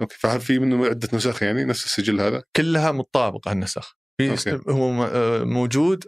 أوكي فهل في منه عدة نسخ يعني نفس السجل هذا؟ كلها مطابقة النسخ في. هو آه، موجود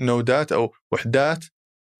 نودات أو وحدات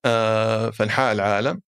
آه، في أنحاء العالم.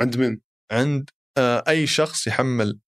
عند من؟ عند آه، أي شخص يحمل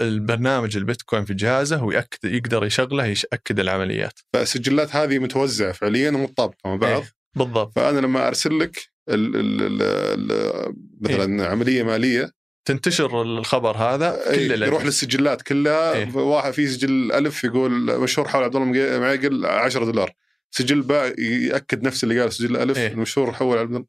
البرنامج البيتكوين في جهازه ويأكد يقدر يشغله يأكد العمليات. فالسجلات هذه متوزعة فعليا ومتطابقه مع بعض. إيه، بالضبط. فأنا لما أرسل لك ال ال ال ال مثلا عملية مالية تنتشر الخبر هذا كل يروح. للسجلات كلها إيه. واحد في سجل ألف يقول مشهور حول عبد الله معيقل 10 دولار سجل باء يأكد نفس اللي قال سجل ألف إيه. المشهور حول عبد الله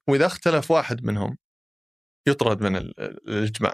وإذا اختلف واحد منهم يطرد من ال- الإجماع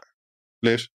ليش؟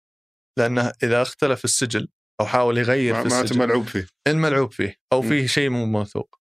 لأنه إذا اختلف السجل أو حاول يغير في السجل ملعوب فيه الملعوب فيه أو. فيه شيء مو موثوق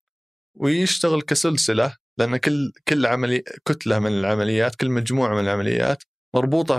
ويشتغل كسلسلة لأن كل كل عملي كتلة من العمليات كل مجموعة من العمليات مربوطة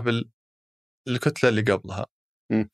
بالكتله اللي قبلها م.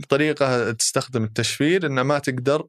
بطريقة تستخدم التشفير إنه ما تقدر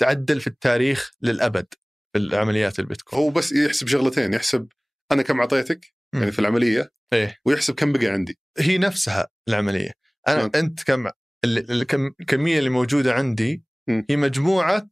تعدل في التاريخ للأبد في العمليات البيتكوين هو بس يحسب شغلتين يحسب أنا كم أعطيتك م. يعني في العملية إيه ويحسب كم بقى عندي هي نفسها العملية أنا أوكي. أنت كم ال- الكم- الكمية اللي موجودة عندي م. هي مجموعة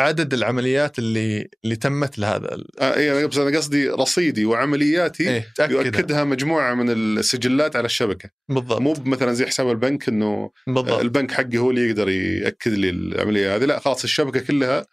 عدد العمليات اللي اللي تمت لهذا آه إيه بس أنا قصدي رصيدي وعملياتي تاكدها يؤكدها مجموعة من السجلات على الشبكة. بالضبط. مو مثلا زي حساب البنك إنه بالضبط. البنك حقي هو اللي يقدر يأكد لي العملية هذه. لا خلاص الشبكة كلها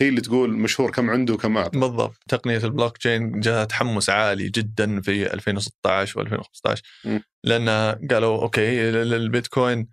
هي اللي تقول مشهور كم عنده وكم أعطى. بالضبط. تقنية البلوك تشين جاها تحمس عالي جدا في 2016 و2015 م. لأن قالوا okay ال- ال- البيتكوين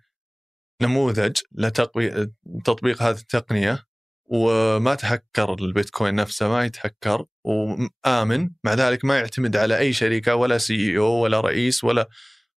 نموذج لتقوي تطبيق هذه التقنية. وما تهكر البيتكوين نفسه ما يتهكر وآمن مع ذلك ما يعتمد على أي شركة ولا CEO ولا رئيس ولا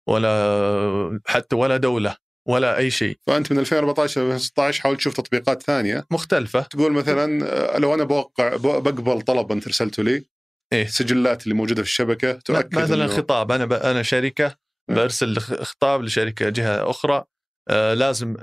ولا حتى ولا دولة ولا أي شيء فأنت من 2014 ل 2016 حاول تشوف تطبيقات ثانية مختلفة تقول مثلا آه، لو أنا بوقع بقبل طلب أنت ارسلته لي إيه. السجلات اللي موجودة في الشبكة تؤكد مثلا إنه- خطاب أنا ب... أنا شركة م. برسل خطاب لشركة جهة أخرى آه لازم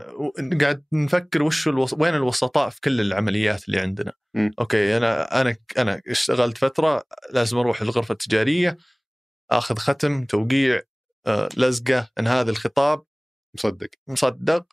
قاعد نفكر وش الوس... وين الوسطاء في كل العمليات اللي عندنا م. أوكي أنا أنا أنا اشتغلت فترة لازم أروح الغرفه التجارية آخذ ختم توقيع آه لزقة إن هذا الخطاب مصدق مصدق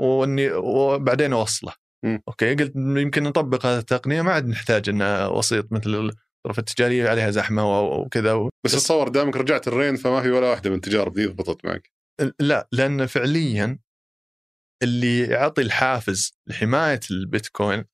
وإني وبعدين أوصله م. okay قلت يمكن نطبق هذه التقنية ما عاد نحتاج ان وسيط مثل الغرفة التجارية عليها زحمة وكذا و- بس اتصور دامك رجعت الرين فما في ولا واحدة من التجارب دي ضبطت معك لا لأن فعليا اللي يعطي الحافز لحماية البيتكوين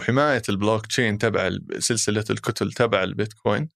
وحماية البلوك تشين تبع سلسلة الكتل تبع البيتكوين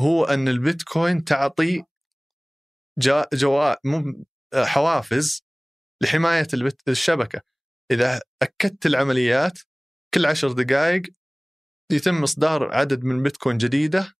هو أن البيتكوين تعطي جوا حوافز لحماية الشبكة إذا أكدت العمليات كل عشر دقائق يتم إصدار عدد من بيتكوين جديدة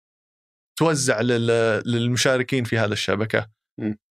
توزع لل- للمشاركين في هذه الشبكة.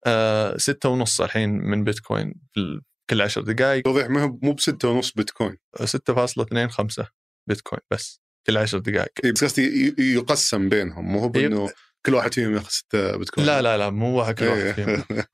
آه ستة ونص الحين من بيتكوين في كل عشر دقائق توضيح ما هو مو بستة ونص بيتكوين. 6.25 بيتكوين بس كل عشر دقائق إيه، بس قصدي يقسم بينهم مو هو إيه. بإنه كل واحد فيهم ياخذ 6 بيتكوين. لا لا لا مو واحد كل واحد فيهم. إيه.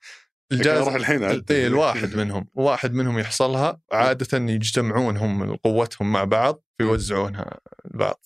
الجائزة أروح الحين. اي الواحد منهم واحد منهم يحصلها عادة يجتمعون هم قوتهم مع بعض فيوزعونها البعض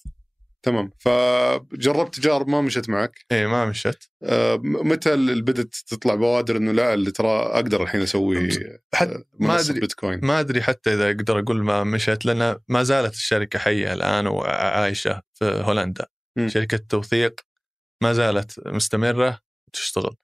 تمام. فجربت تجارب ما مشت معك. اي ما مشت آه، م- متى اللي بدت تطلع بوادر إنه لا اللي ترى أقدر الحين أسوي حتى آه، ما منصة ادري بيتكوين. ما أدري حتى إذا أقدر أقول ما مشت لأن ما زالت الشركة حية الآن وعايشة في هولندا. مم. شركة توثيق ما زالت مستمرة تشتغل.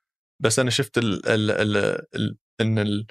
بس أنا شفت ال ال ال ال إن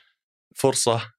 الفرصة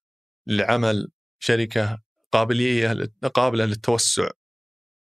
لعمل شركة قابلية قابلة للتوسع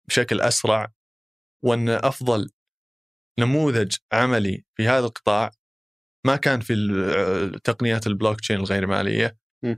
بشكل أسرع وأن أفضل نموذج عملي في هذا القطاع ما كان في تقنيات البلوك تشين الغير مالية م.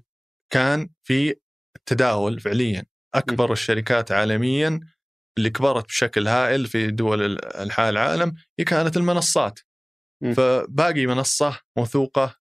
كان في التداول فعليا أكبر الشركات عالميا اللي كبرت بشكل هائل في دول أنحاء العالم هي كانت المنصات م. فباقي منصة موثوقة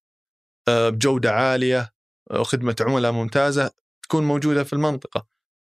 آه، بجودة عالية آه، وخدمه عملاء ممتازة تكون موجودة في المنطقة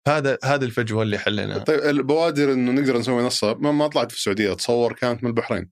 هذا هذه الفجوة اللي حليناها. طيب البوادر إنه نقدر نسوي منصة. ما, ما طلعت في السعودية. اتصور كانت من البحرين.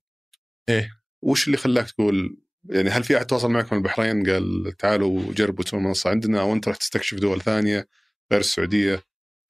إيه. وش اللي خلاك تقول؟ يعني هل في أحد تواصل معك من البحرين؟ قال تعالوا جربوا تسووا منصة عندنا أو انت رحت تستكشف دول ثانية غير السعودية.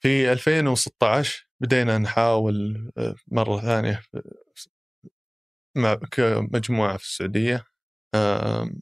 في 2016 بدينا نحاول آه، مرة ثانية في- مع كمجموعة في السعودية. آم،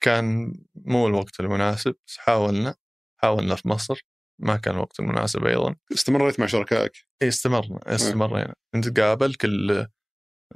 كان مو الوقت المناسب بس حاولنا حاولنا في مصر. ما كان الوقت المناسب أيضا. استمريت مع شركائك؟ إيه، استمرنا استمرينا. نتقابل كل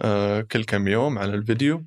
آه، كل كم يوم على الفيديو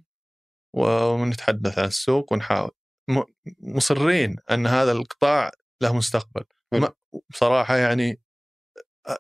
ونتحدث عن السوق ونحاول. مصرين أن هذا القطاع له مستقبل. ما بصراحة يعني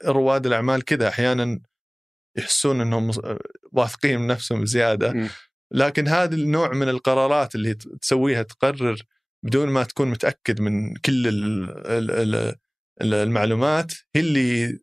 رواد الأعمال كذا أحيانا يحسون أنهم مص- واثقين من نفسهم زيادة مم. لكن هذا النوع من القرارات اللي تسويها تقرر بدون ما تكون متأكد من كل ال- ال- ال- ال- المعلومات هي اللي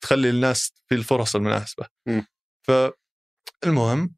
تخلي الناس في الفرص المناسبة. مم. فالمهم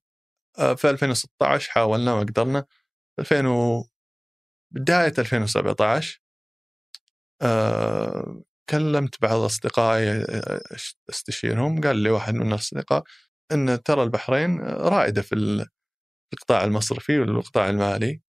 آه، في 2016 حاولنا ما قدرنا 2000 و... بداية 2017 آه، كلمت بعض أصدقائي آه، أستشيرهم. قال لي واحد من الأصدقاء أن ترى البحرين رائدة في ال- في القطاع المصرفي والقطاع المالي.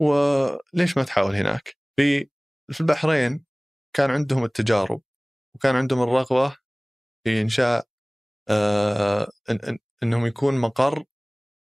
وليش ما تحاول هناك؟ في في البحرين كان عندهم التجارب وكان عندهم الرغبة في إنشاء آه إن إن إنهم يكون مقر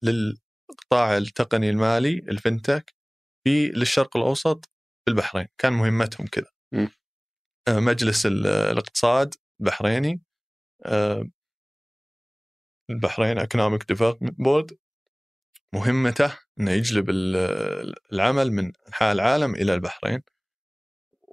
للقطاع التقني المالي ال fintech في للشرق الأوسط في البحرين. كان مهمتهم كذا. آه مجلس ال- الاقتصاد البحريني آه البحرين Economic Development Board مهمته إنه يجلب ال- العمل من أنحاء العالم إلى البحرين.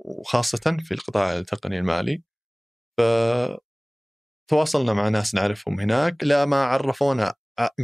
وخاصة في القطاع التقني المالي. فتواصلنا مع ناس نعرفهم هناك لا ما عرفونا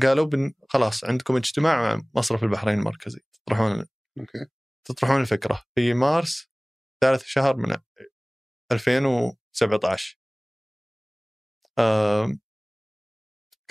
قالوا بن خلاص عندكم اجتماع مع مصرف البحرين المركزي تطرحون أوكي. تطرحون الفكرة. في مارس ثالث شهر من 2017 آم،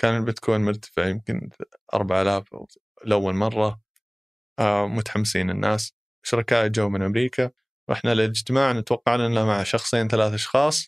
كان البيتكوين مرتفع يمكن 4000 أو لأول مرة. متحمسين الناس. شركاء جو من أمريكا. رحنا للاجتماع نتوقع لنا مع شخصين ثلاث أشخاص.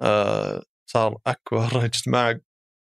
آه، صار أكبر اجتماع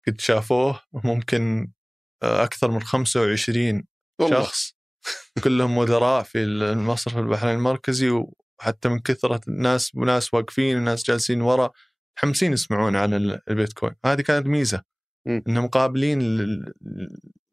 قد شافوه ممكن آه، أكثر من 25 والله. شخص. كلهم مدراء في المصرف البحرين المركزي وحتى من كثرة الناس وناس واقفين وناس جالسين ورا متحمسين يسمعون عن ال- البيتكوين. هذه كانت ميزة. مم. انهم قابلين لل-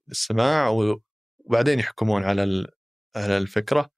للسماع وبعدين يحكمون على على الفكرة.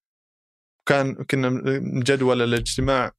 كان كنا مجدول الاجتماع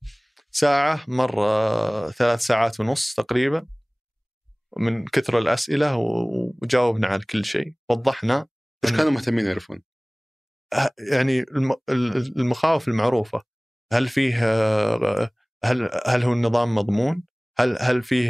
ساعة مرة ثلاث ساعات ونص تقريبا من كثر الأسئلة وجاوبنا على كل شيء وضحنا وش كانوا مهتمين يعرفون؟ ه- يعني الم- ال- المخاوف المعروفة هل فيه آه، هل هل هو النظام مضمون؟ هل هل فيه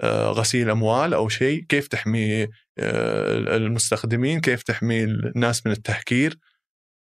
آه، غسيل أموال أو شيء؟ كيف تحمي المستخدمين؟ كيف تحمي الناس من التهكير؟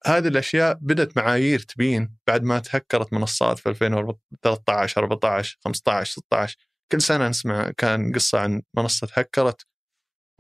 هذه الأشياء بدأت معايير تبين بعد ما تهكرت منصات في 2013 14 15 16 كل سنة نسمع كان قصة عن منصة هكرت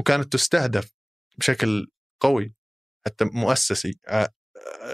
وكانت تستهدف بشكل قوي حتى مؤسسي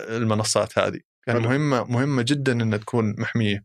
المنصات هذه. كان حلو. مهمة مهمة جدا إنها تكون محمية.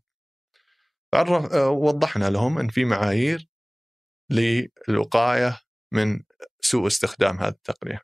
عرف آه، وضحنا لهم إن في معايير للوقاية من سوء استخدام هذه التقنية.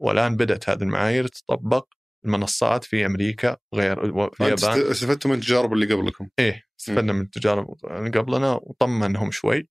والآن بدأت هذه المعايير تطبق المنصات في أمريكا وفي فأنت اليابان است- استفدتوا من التجارب اللي قبلكم. إيه استفدنا من التجارب اللي قبلنا وطمنهم شوي.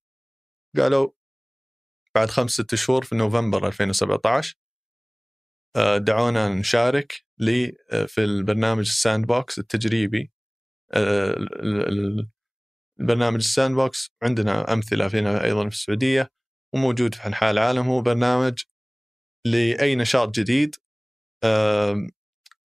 قالوا بعد خمس ست شهور في نوفمبر 2017 آه، دعونا نشارك لي آه، في البرنامج ال sandbox التجريبي. آه، ال- ال- البرنامج ال sandbox عندنا أمثلة فينا أيضا في السعودية وموجود في أنحاء العالم. هو برنامج لأي نشاط جديد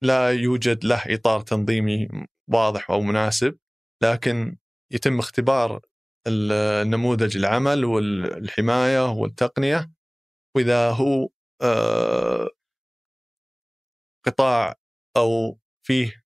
لا يوجد له إطار تنظيمي واضح أو مناسب لكن يتم اختبار ال- النموذج العمل والحماية والتقنية. وإذا هو آه، قطاع أو فيه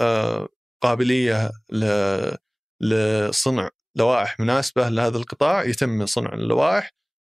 آه، قابلية لصنع لوائح مناسبة لهذا القطاع يتم صنع اللوائح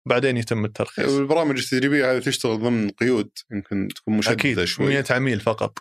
بعدين يتم الترخيص. البرامج التدريبيه هذه تشتغل ضمن قيود يمكن تكون مشددة أكيد شوي. 100 عميل فقط.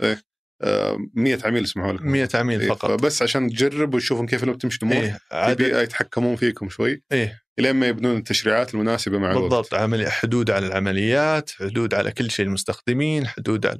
آه، 100 عميل اسمحوا لكم. 100 عميل إيه، فقط. بس عشان تجرب وتشوفون كيف لو بتمشي الأمور في عدد. يتحكمون فيكم شوي. إيه. الين ما يبنون التشريعات المناسبة مع الوقت. بالضبط عملي حدود على العمليات حدود على كل شيء المستخدمين حدود على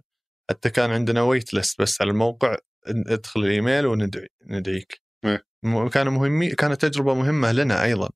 حتى كان عندنا ويت ليست بس على الموقع ادخل الإيميل وندعي ندعيك. إيه. كانوا مهمين كانت تجربة مهمة لنا أيضا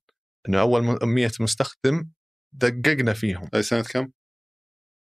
إنه أول م- 100 مستخدم دققنا فيهم هاي سنة كم؟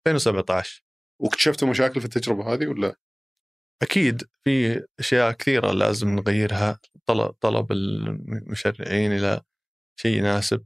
2017 واكتشفتوا مشاكل في التجربة هذه ولا؟ أكيد في أشياء كثيرة لازم نغيرها طلب طلب المشرعين إلى شيء يناسب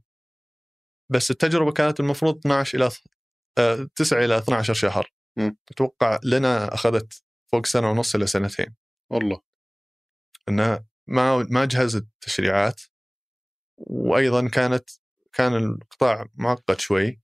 بس التجربة كانت المفروض 12 إلى آه، 9 إلى 12 شهر مم. أتوقع لنا أخذت فوق سنة ونص إلى سنتين والله انها ما ما جهزت تشريعات وأيضا كانت كان القطاع معقد شوي.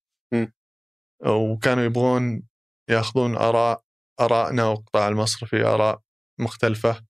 وكانوا يبغون ياخذون آراء آرائنا والقطاع المصرفي آراء مختلفة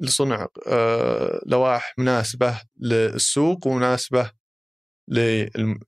لصنع آه، لوائح مناسبة للسوق ومناسبة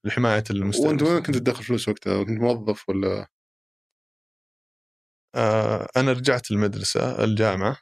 لحماية المستهلك وأنت وين كنت تدخل فلوس وقتها؟ كنت موظف ولا؟ آه، أنا رجعت المدرسة الجامعة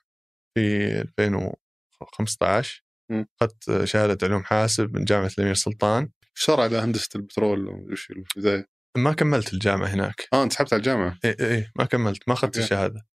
في 2015 مم. أخذت شهادة علوم حاسب من جامعة الأمير سلطان إيش صار على هندسه البترول وش البدايه؟ ما كملت الجامعة هناك. آه أنت سحبت على الجامعة. إي إي ما كملت ما أخذت. الشهادة.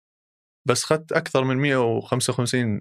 بس أخذت أكثر من 155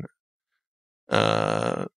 آه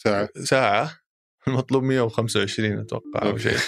ساعة. ساعة. المطلوب 125 أتوقع أو. شيء.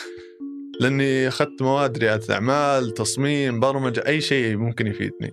لأني أخذت مواد ريادة أعمال تصميم برمجة أي شيء ممكن يفيدني.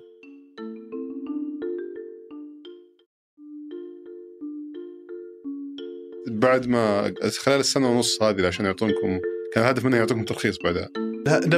بعد ما خلال السنة ونص هذه عشان يعطونكم كان الهدف منها يعطونكم ترخيص بعدها.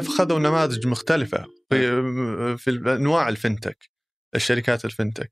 خذوا نماذج مختلفة في في أنواع الفنتك الشركات الفنتك.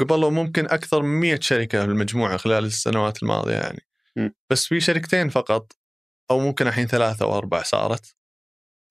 قبلوا ممكن أكثر من 100 شركة في المجموعة خلال السنوات الماضية يعني. م. بس في شركتين فقط أو ممكن الحين ثلاثة أو أربع صارت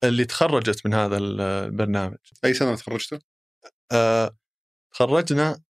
اللي تخرجت من هذا البرنامج. أي سنة تخرجتوا؟ آه، تخرجنا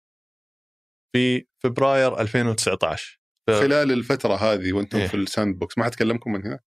في فبراير 2019 ف- خلال الفترة هذه وأنتم إيه. في ال sandbox ما حد كلمكم من هنا؟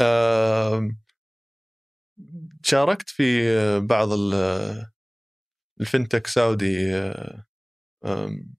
آم، شاركت في بعض ال- ال Fintech Saudi آم،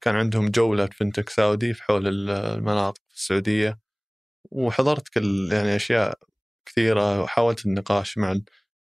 كان عندهم جولة Fintech Saudi في حول المناطق في السعودية وحضرت كل يعني أشياء كثيرة وحاولت النقاش مع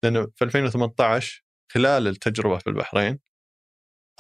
لأنه في 2018 خلال التجربة في البحرين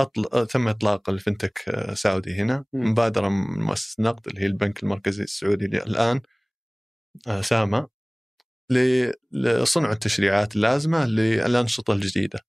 أطل... تم إطلاق ال Fintech Saudi هنا مم. مبادرة من مؤسسة النقد اللي هي البنك المركزي السعودي اللي الآن آه، ساما ل- لصنع التشريعات اللازمة للأنشطة الجديدة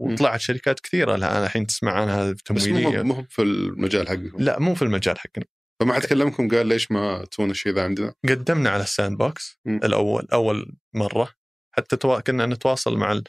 وطلعت شركات كثيرة الآن الحين تسمع عنها بس مو في المجال حقكم لا مو في المجال حقنا فما حد كلمكم قال ليش ما تسوون الشيء ذا عندنا؟ قدمنا على ال sandbox مم. الأول أول مرة حتى توا... كنا نتواصل مع.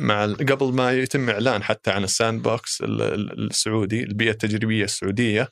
مع. قبل ما يتم إعلان حتى عن ال sandbox ال- ال- السعودي البيئة التجريبية السعودية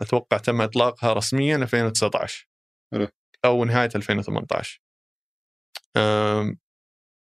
أتوقع تم إطلاقها رسميا 2019 حلو. أو نهاية 2018 أم...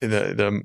إذا إذا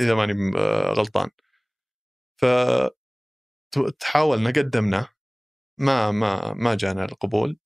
إذا ماني آه، غلطان فحاولنا قدمنا ما ما ما جانا القبول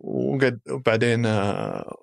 وقد وبعدين آه،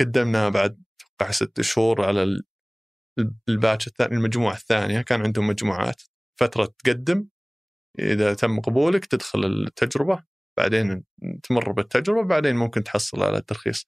قدمنا بعد أتوقع ست شهور على الباتش الثاني المجموعة الثانية كان عندهم مجموعات فترة تقدم إذا تم قبولك تدخل التجربة بعدين تمر بالتجربة بعدين ممكن تحصل على الترخيص.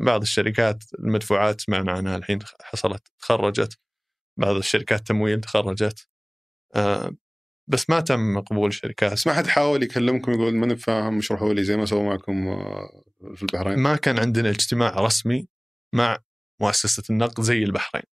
بعض الشركات المدفوعات سمعنا عنها الحين حصلت تخرجت. بعض الشركات تمويل تخرجت. آه، بس ما تم قبول شركات. بس ما حد حاول يكلمكم يقول ماني فاهم اشرحوا لي زي ما سووا معكم آه، في البحرين؟ ما كان عندنا اجتماع رسمي مع مؤسسة النقد زي البحرين.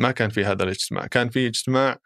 ما كان في هذا الاجتماع. كان في اجتماع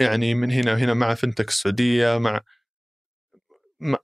يعني من هنا وهنا مع Fintech السعودية مع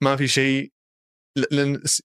ما- في شيء ل- لأن س-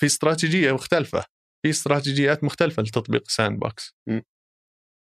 في استراتيجية مختلفة. في استراتيجيات مختلفة لتطبيق sandbox م.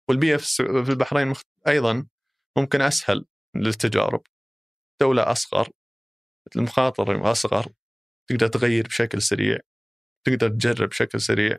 والبيئة في البحرين مخت... أيضا ممكن أسهل للتجارب. دولة أصغر المخاطر أصغر تقدر تغير بشكل سريع تقدر تجرب بشكل سريع.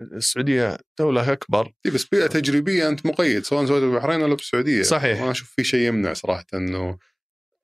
السعودية دولة أكبر. إيه بس بيئة تجريبية أنت مقيد سواء سويت بالبحرين ولا بالسعودية. صحيح. ما أشوف في شيء يمنع صراحة إنه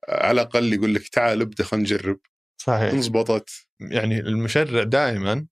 على الأقل يقول لك تعال ابدأ خلينا نجرب. صحيح. ان ضبطت يعني المشرع دائما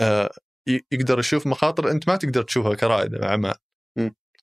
آه، يقدر يشوف مخاطر أنت ما تقدر تشوفها كرائد اعمال.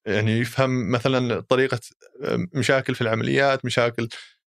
يعني يفهم مثلا طريقة آه، مشاكل في العمليات مشاكل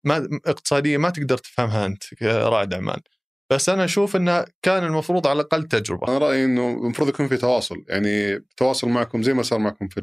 ما اقتصادية ما تقدر تفهمها أنت كرائد اعمال بس أنا أشوف إنه كان المفروض على الأقل تجربة. أنا رأيي إنه المفروض يكون في تواصل. يعني تواصل معكم زي ما صار معكم في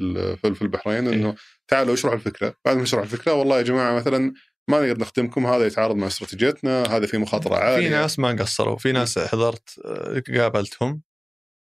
في البحرين إنه إيه. تعالوا اشرحوا الفكرة. بعد ما اشرحوا الفكرة والله يا جماعة مثلا ما نقدر نخدمكم هذا يتعارض مع استراتيجيتنا هذا في مخاطرة عالية. في ناس ما قصروا في ناس حضرت آه، قابلتهم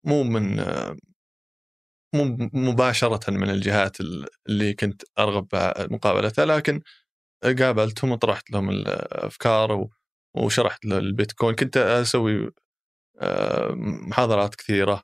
مو من آه، مو مباشرة من الجهات اللي كنت أرغب مقابلتها لكن قابلتهم وطرحت لهم الأفكار و- وشرحت البيتكوين. كنت أسوي آه، محاضرات كثيرة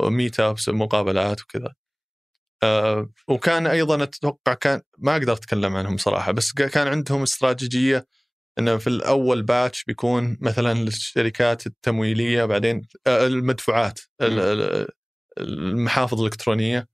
ميت ابس مقابلات وكذا. آه، وكان أيضا أتوقع كان ما أقدر أتكلم عنهم صراحة بس كان عندهم استراتيجية إنه في الأول باتش بيكون مثلا للشركات التمويلية بعدين آه، المدفوعات ال- ال- المحافظ الإلكترونية.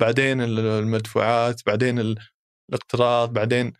بعدين ال- المدفوعات بعدين ال- الاقتراض بعدين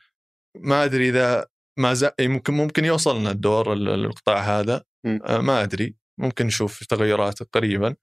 ما أدري إذا ما زال ممكن ممكن يوصل لنا الدور ال- القطاع هذا. آه، ما أدري. ممكن نشوف تغيرات قريبا.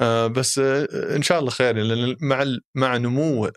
آه، بس آه، إن شاء الله خير. لأن مع مع نمو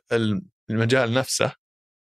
المجال نفسه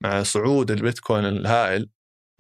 مع صعود البيتكوين الهائل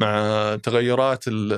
مع تغيرات ال-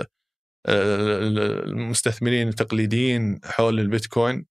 ال- المستثمرين التقليديين حول البيتكوين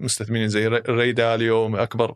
مستثمرين زي ري- داليو أكبر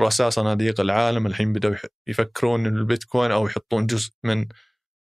رؤساء صناديق العالم الحين بدأوا يفكرون البيتكوين أو يحطون جزء من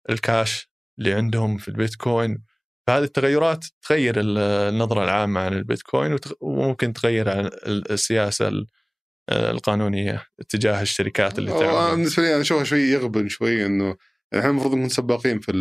الكاش اللي عندهم في البيتكوين. فهذه التغيرات تغير ال- النظرة العامة عن البيتكوين وممكن تغير عن ال- السياسة ال- القانونية تجاه الشركات اللي تعمل. بالنسبة لي أنا اشوفها شوي يغبن شوي إنه إحنا المفروض نكون سباقين في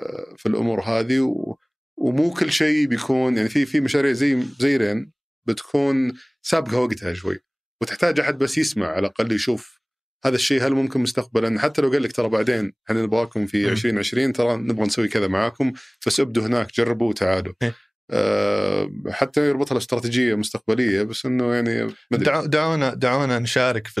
في الأمور هذه و ومو كل شيء بيكون يعني في في مشاريع زي زي رين بتكون سابقة وقتها شوي. وتحتاج أحد بس يسمع على الأقل يشوف هذا الشيء هل ممكن مستقبلا حتى لو قال لك ترى بعدين إحنا نبغاكم في مم. 2020 ترى نبغى نسوي كذا معاكم بس ابدوا هناك جربوا وتعالوا إيه. آه حتى يربطها باستراتيجية مستقبلية بس إنه يعني. دعو- دعونا دعونا نشارك في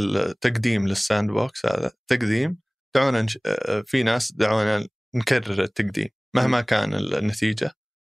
التقديم لل sandbox هذا تقديم دعونا نش... آه، في ناس دعونا نكرر التقديم مهما كان النتيجة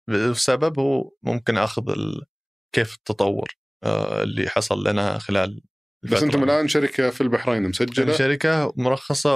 السبب هو ممكن أخذ ال... كيف التطور آه، اللي حصل لنا خلال بس. أنتم الآن شركة في البحرين مسجلة.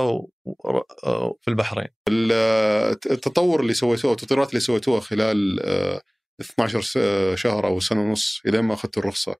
و... و... آه، في البحرين. التطور اللي سويتوه التطويرات اللي سويتوها خلال آه، 12 س- آه، شهر أو سنة ونص إلى ما أخذتوا الرخصة.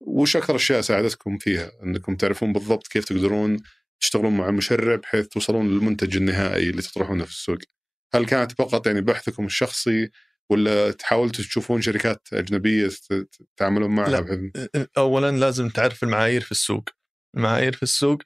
وش أكثر أشياء ساعدتكم فيها؟ إنكم تعرفون بالضبط كيف تقدرون تشتغلون مع المشرع بحيث توصلون للمنتج النهائي اللي تطرحونه في السوق. هل كانت فقط يعني بحثكم الشخصي ولا تحاولتوا تشوفون شركات أجنبية تت- تتعاملون معها لا. بحيث اولا لازم تعرف المعايير في السوق. المعايير في السوق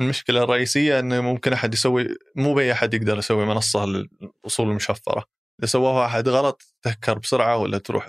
المشكلة الرئيسية إنه ممكن أحد يسوي مو بأي أحد يقدر يسوي منصة للاصول المشفرة. إذا سواها أحد غلط تهكر بسرعة ولا تروح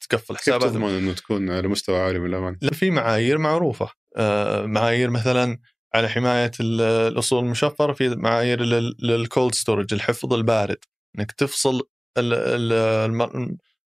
تقفل كيف حسابات. تضمن إنه تكون على مستوى عالي من الامان؟ لا في معايير معروفة. آه، معايير مثلا على حماية ال- الاصول المشفرة في معايير للكولد ستورج الحفظ البارد. إنك تفصل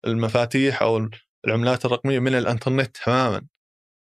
المفاتيح أو العملات الرقمية من الإنترنت تماما.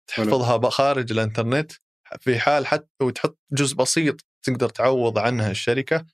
تحفظها خارج الإنترنت في حال حتى وتحط جزء بسيط تقدر تعوض عنها الشركة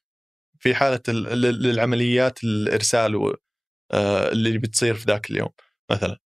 في حالة ال- ال- للعمليات الإرسال آه، اللي بتصير في ذاك اليوم مثلا.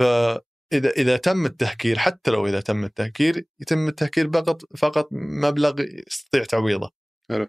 فاذا إذا تم التهكير حتى لو إذا تم التهكير يتم التهكير فقط فقط مبلغ يستطيع تعويضه.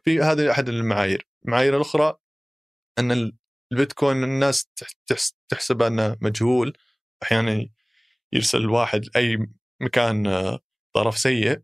في هذه أحد المعايير. المعايير الأخرى أن البيتكوين الناس تح- تحس- تحسب أنه مجهول. أحيانا يرسل الواحد أي مكان آه، طرف سيء.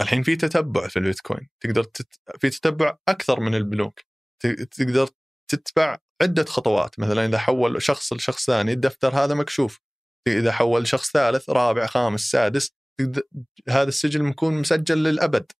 الحين في تتبع في البيتكوين. تقدر تت... في تتبع أكثر من البنوك. ت- تقدر تتبع عدة خطوات. مثلا إذا حول شخص لشخص ثاني الدفتر هذا مكشوف. إذا حول شخص ثالث رابع خامس سادس تقدر... هذا السجل مكون مسجل للأبد.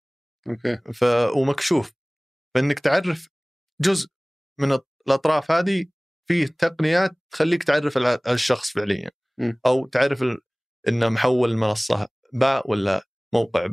أوكي. ف... ومكشوف. فإنك تعرف جزء من الأطراف هذه فيه تقنيات تخليك تعرف الع- الشخص فعليا. أو تعرف. إنه محول المنصه باع ولا موقع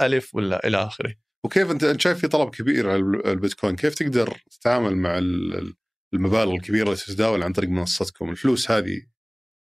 ألف ولا إلى آخره وكيف أنت أنت شايف في طلب كبير على البيتكوين كيف تقدر تتعامل مع ال- المبالغ الكبيرة اللي تتداول عن طريق منصتكم الفلوس هذه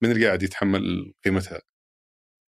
من اللي قاعد يتحمل قيمتها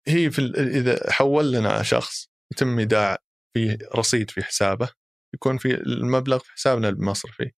هي في إذا حول لنا شخص يتم إيداع في رصيد في حسابه يكون في المبلغ في حسابنا المصرفي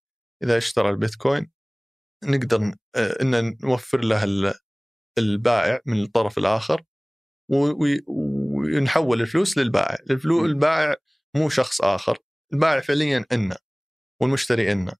إذا اشترى البيتكوين نقدر آه، إن نوفر له ال- البائع من الطرف الآخر ونحول الفلوس للبائع الفلو م. البائع مو شخص آخر البائع فعليا إنا والمشتري إنا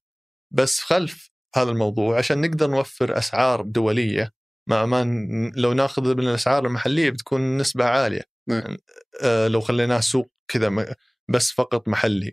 بس خلف هذا الموضوع عشان نقدر نوفر أسعار دولية مع ما لو ناخذ من الأسعار المحلية بتكون نسبة عالية نعم. آه، لو خليناه سوق كذا بس فقط محلي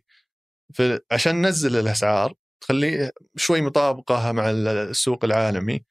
فعشان ننزل الأسعار تخليه شوي مطابقة مع السوق العالمي.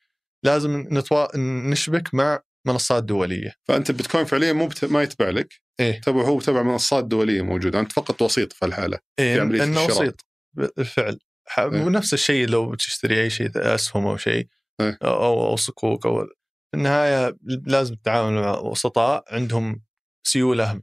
لازم نتوا... نشبك مع منصات دولية. فأنت البيتكوين فعليا مو بت... ما يتبع لك. إيه. تبع هو تبع منصات دولية موجودة. أنت فقط وسيط في الحالة. إيه في عملية انه الشراء. وسيط بالفعل. ح- إيه. ونفس الشيء لو تشتري أي شيء أسهم أو شيء. إيه. أو أو صكوك أو في النهاية لازم تتعامل مع وسطاء عندهم سيولة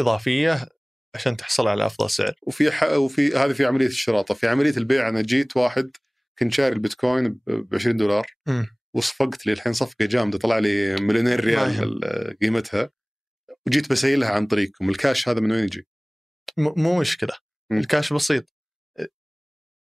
إضافية عشان تحصل على أفضل سعر. وفي ح... وفي هذه في عملية الشراء طب في عملية البيع أنا جيت واحد كنت شاري البيتكوين ب 20 دولار. مم. وصفقت لي الحين صفقة جامدة طلع لي مليونين ما ريال قيمتها. وجيت بسيلها عن طريقكم. الكاش هذا من وين يجي؟ م- مو مشكلة. مم. الكاش بسيط.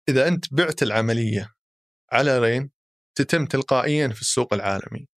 إذا أنت بعت العملية على رين تتم تلقائيا في السوق العالمي.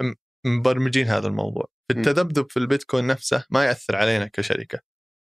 م- مبرمجين هذا الموضوع. التذبذب في البيتكوين نفسه ما يأثر علينا كشركة.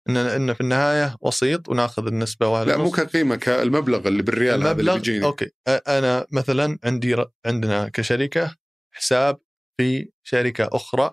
إن ان في النهاية وسيط وناخذ النسبة واحد لا مو. كقيمة كالمبلغ اللي بالريال هذا اللي المبلغ بيجيني. أوكي. أنا مثلا عندي ر- عندنا كشركة حساب في شركة أخرى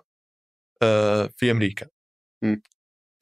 آه، في أمريكا. م.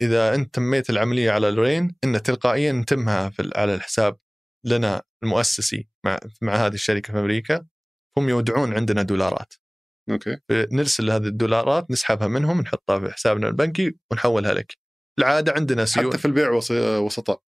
إذا أنت تميت العملية على الرين إن تلقائيا نتمها في على الحساب لنا المؤسسي مع مع هذه الشركة في أمريكا. هم يودعون عندنا دولارات. أوكي. نرسل هذه الدولارات نسحبها منهم نحطها في حسابنا البنكي ونحولها لك. العادة عندنا سيولة. حتى في البيع وس- وسطاء.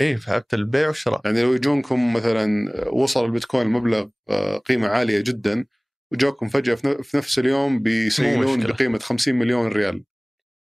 إيه في حتى البيع والشراء. يعني لو يجونكم مثلا وصل البيتكوين مبلغ آه، قيمة عالية جدا وجوكم فجأة في نفس اليوم بيسيلون. بقيمة 50 مليون ريال.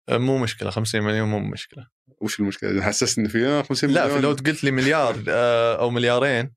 آه، مو مشكلة. 50 مليون مو مشكلة. وش المشكلة؟ حسست ان في آه، 50 لا مليون. في لو قلت لي مليار آه، أو مليارين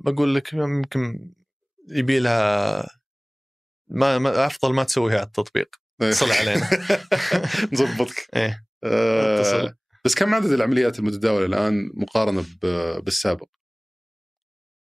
بقول لك يمكن يبي لها ما, ما أفضل ما تسويها على التطبيق. اتصل علينا. نظبطك إيه. آه، اتصل. بس كم عدد العمليات المتداولة الآن مقارنة بالسابق؟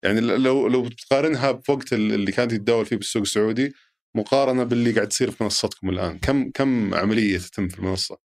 يعني لو لو بتقارنها بوقت اللي كانت يتداول فيه بالسوق السعودي مقارنة باللي قاعد تصير في منصتكم الآن، كم كم عملية تتم في المنصة؟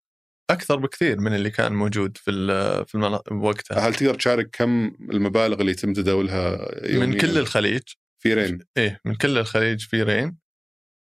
أكثر بكثير من اللي كان موجود في في. وقتها هل تقدر تشارك كم المبالغ اللي يتم تداولها يوميا؟ من كل الخليج. في رين. إيه من كل الخليج في رين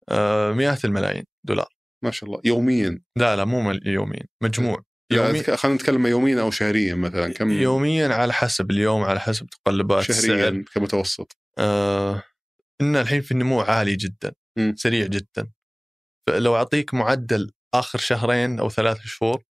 آه، مئات الملايين دولار. ما شاء الله يوميا. لا لا مو يوميا مجموع. يومي... خلينا نتكلم يوميا أو شهريا مثلا كم؟ يوميا على حسب اليوم على حسب تقلبات السعر. شهريا كمتوسط. آه إن الحين في النمو عالي جدا مم. سريع جدا. فلو أعطيك معدل آخر شهرين أو ثلاث شهور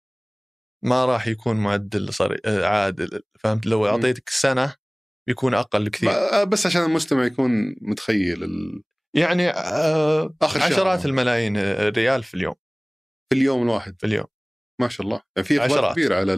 ما راح يكون معدل صار آه، عادل فهمت؟ لو أعطيتك سنة بيكون أقل كثير ب- بس عشان المستمع يكون متخيل ال... يعني آه آخر شهر عشرات الملايين آه، ريال في اليوم. في اليوم الواحد. في اليوم. ما شاء الله. يعني في إقبال. كبير على.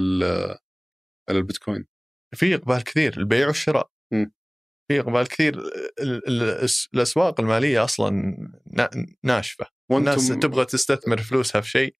على البيتكوين. في إقبال كثير البيع والشراء. في إقبال كثير الأسواق المالية أصلا نا- ناشفة. الناس تبغى تستثمر فلوسها في شيء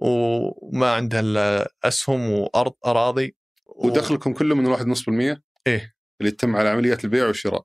وما عندها إلا أسهم وأرض أراضي و- ودخلكم كله من الواحد نص بالمية؟ إيه. اللي يتم على عمليات البيع والشراء.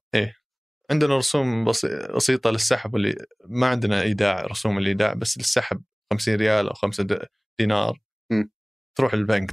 عندنا رسوم بسي- بسيطة للسحب اللي ما عندنا ايداع رسوم الايداع بس للسحب 50 ريال أو 5 د- دينار مم. تروح البنك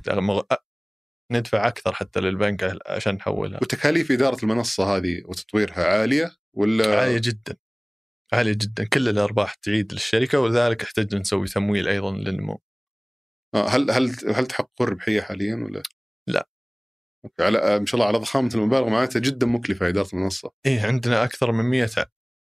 ندفع أكثر حتى للبنك عشان نحولها وتكاليف إدارة المنصة هذه وتطويرها عالية ولا عالية جدا عالية جدا كل الأرباح تعيد للشركة ولذلك احتاجنا نسوي تمويل أيضا للنمو آه، هل هل هل تحققون ربحية حاليا ولا؟ لا. على آه، ما شاء الله على ضخامة المبالغ معناتها جدا مكلفة اداره المنصة. إيه عندنا أكثر من 100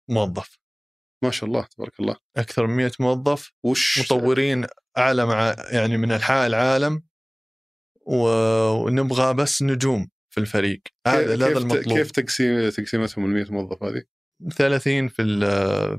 موظف. ما شاء الله تبارك الله. أكثر من 100 موظف وش؟ مطورين اعلى مع يعني من أنحاء العالم و- ونبغى بس نجوم في الفريق. هذا كيف هذا المطلوب. كيف تقسيم تقسيمتهم ال 100 موظف هذه؟ 30 في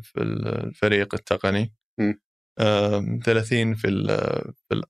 في الفريق التقني. مم. آم، 30 في ال في ال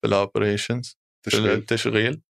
في الاوبريشنز في تشغيل. التشغيل.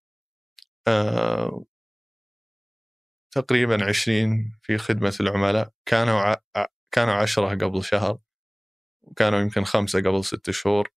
آه، تقريبا 20 في خدمة العملاء كانوا ع... كانوا 10 قبل شهر وكانوا يمكن خمسة قبل ست شهور.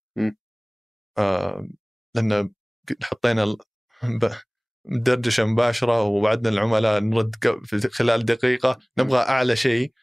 آه لأن حطينا ال- ب- دردشة مباشرة ووعدنا العملاء نرد خلال دقيقة نبغى أعلى شيء.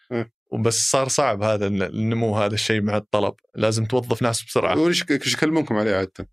وبس صار صعب هذا النمو هذا الشيء مع الطلب لازم توظف ناس بسرعة وش يكلمونكم عليه عادة؟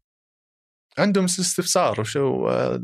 عندهم استفسار وشو آه،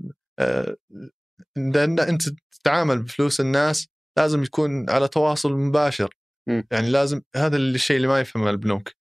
لأن أنت تتعامل بفلوس الناس لازم يكون على تواصل مباشر. مم. يعني لازم هذا الشيء اللي ما يفهمه البنوك.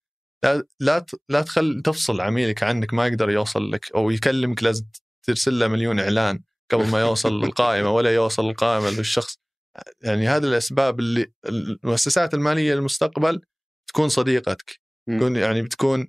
لا لا لا تخل تفصل عميلك عنك ما يقدر يوصل لك أو يكلمك لازم ترسل له مليون إعلان قبل ما يوصل للقائمه ولا يوصل القائمة للشخص. يعني هذه الأسباب اللي المؤسسات المالية للمستقبل تكون صديقتك. تكون يعني بتكون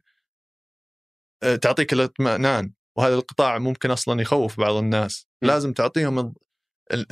آه، تعطيك الاطمئنان. وهذا القطاع ممكن أصلا يخوف بعض الناس. مم. لازم تعطيهم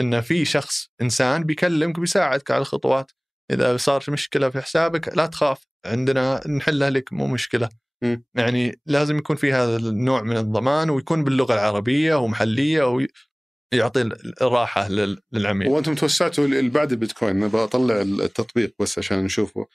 إن في شخص إنسان بيكلمك بيساعدك على الخطوات. إذا صار مشكلة في حسابك لا تخاف. عندنا نحلها لك مو مشكلة. مم. يعني لازم يكون في هذا النوع من الضمان ويكون باللغة العربية ومحلية ويعطي ال- الراحة لل- للعميل. وأنتم توسعتوا بعد البيتكوين. بطلع التطبيق بس عشان نشوفه.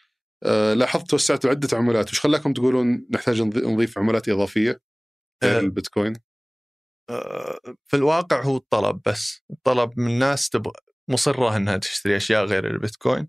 أه لاحظت توسعتوا عدة عملات. وش خلاكم تقولون نحتاج نض- نضيف عملات إضافية؟ غير أه، البيتكوين؟ آه، في الواقع هو الطلب بس. الطلب من الناس تبغى مصرة إنها تشتري أشياء غير البيتكوين.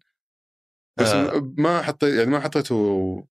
بس آه. ما حطيت يعني ما حطيتوا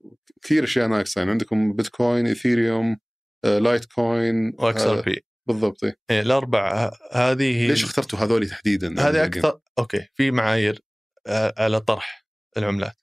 كثير أشياء ناقصة. يعني عندكم بيتكوين إيثيريوم آه، لايت كوين و XR هذا- P بالضبط إيه. إيه، الاربع هذه هي ليش اخترتوا هذول تحديدا؟ هذه أكثر أوكي في معايير آه، على طرح العملات.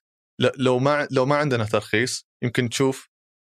لو ما لو ما عندنا ترخيص يمكن تشوف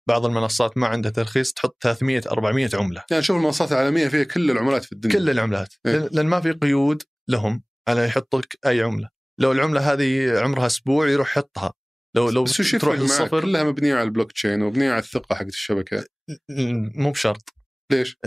بعض المنصات ما عندها ترخيص تحط 300 400 عملة. يعني شوف المنصات العالمية فيها كل العملات في الدنيا. كل العملات. إيه. لأن ما في قيود لهم على يحطك أي عملة. لو العملة هذه عمرها أسبوع يروح يحطها. لو لو بس تروح؟ للصفر كلها مبنية على البلوك تشين ومبنية على الثقة حقت الشبكة. مو بشرط. ليش؟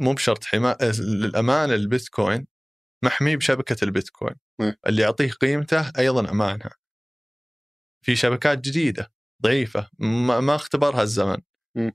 مو بشرط حماية الأمان البيتكوين محمي بشبكة البيتكوين. إيه. اللي يعطيه قيمته أيضا أمانها في شبكات جديدة. ضعيفة ما, اختبرها الزمن.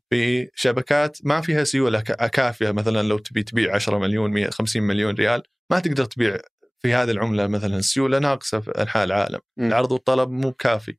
في شبكات ما فيها سيولة كا- كافية مثلا لو تبي تبيع 10 مليون 100 50 مليون ريال ما تقدر تبيع في هذه العملة مثلا سيولة ناقصة في أنحاء العالم. العرض والطلب مو كافي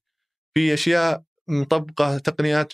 في أشياء مطبقة تقنيات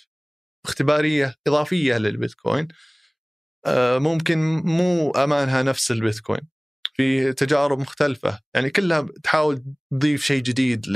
اختبارية إضافية للبيتكوين آه، ممكن مو أمانها نفس البيتكوين. في تجارب مختلفة. يعني كلها تحاول تضيف شيء جديد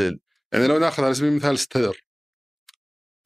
يعني لو ناخذ على سبيل المثال ستيلر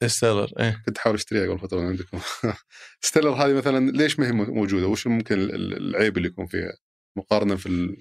للستيلر إيه. كنت أحاول أشتريها قبل فترة من عندكم. ستيلر هذه مثلا ليش ما هي موجودة؟ وش ممكن ال- ال- العيب اللي يكون فيها؟ مقارنة في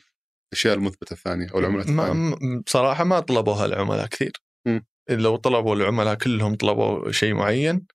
الأشياء المثبتة الثانية أو العملات ما الثانية؟ م- بصراحة ما طلبوها العملاء كثير. مم. لو طلبوا العملاء كلهم طلبوا شيء معين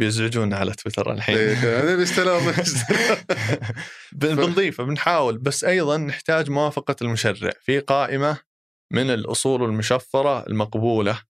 بيزعجونا على تويتر الحين. ستيلر بنضيفه بنحاول. بس أيضا نحتاج موافقة المشرع. في قائمة من الأصول المشفرة المقبولة.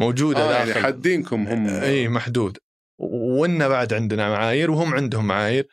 موجودة آه داخل. يعني حادينكم هم. إي محدود. وإن بعد عندنا معايير وهم عندهم معايير.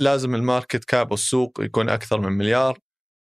لازم ال market cap والسوق يكون أكثر من مليار.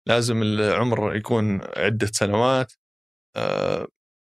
لازم العمر يكون عدة سنوات. آه،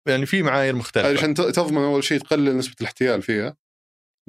يعني في معايير مختلفة. عشان تضمن أول شيء تقلل نسبة الاحتيال فيها.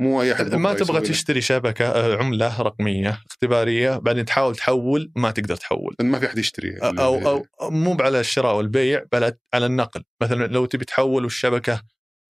مو أي أحد ما تبغى. تشتري شبكة آه، عملة رقمية اختبارية بعدين تحاول تحول ما تقدر تحول. ما في أحد يشتري أو أو أو مو على الشراء والبيع بل على النقل. مثلا لو تبي تحول والشبكه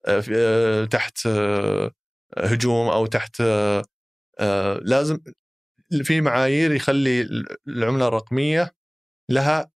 آه، آه، تحت هجوم أو تحت لازم في معايير يخلي العملة الرقمية لها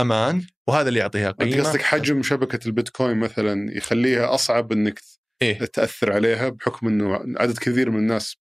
أمان وهذا اللي يعطيها أنت قيمة. قصدك حجم شبكة البيتكوين مثلا يخليها أصعب إنك إيه؟ تأثر عليها بحكم إنه عدد كثير من الناس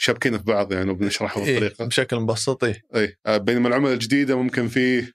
شابكين في بعض يعني وبنشرحها إيه؟ بالطريقة بشكل مبسط إيه؟ اي آه، بينما العمله الجديدة ممكن في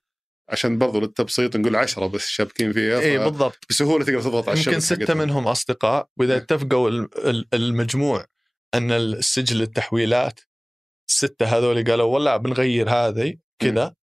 عشان برضو للتبسيط نقول عشرة بس شابكين فيها إيه ف- بالضبط بسهولة تقدر تضغط على يمكن الشبكة حقتها. منهم أصدقاء وإذا إيه. اتفقوا ال- ال- المجموع أن السجل التحويلات الستة هذول قالوا والله بنغير هذه كذا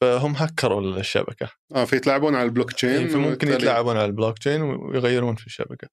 فهم هكروا الشبكة آه فيتلاعبون على البلوك تشين إيه، فممكن وبالتالي- يتلاعبون على البلوك تشين ويغيرون في الشبكة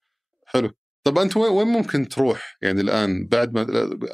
حلو طب أنت وين ممكن تروح يعني الآن بعد ما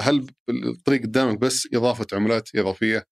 هل الطريق قدامك بس إضافة عملات إضافية؟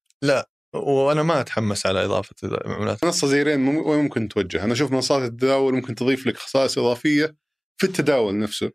وأنا ما أتحمس على إضافة عملات منصه زي رين وين ممكن توجه؟ أنا أشوف منصات التداول ممكن تضيف لك خصائص إضافية في التداول نفسه.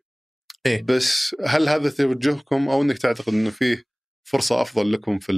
إيه. بس هل هذا توجهكم أو إنك تعتقد إنه فيه فرصة أفضل لكم في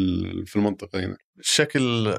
في المنطقة هنا؟ الشكل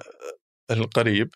القريب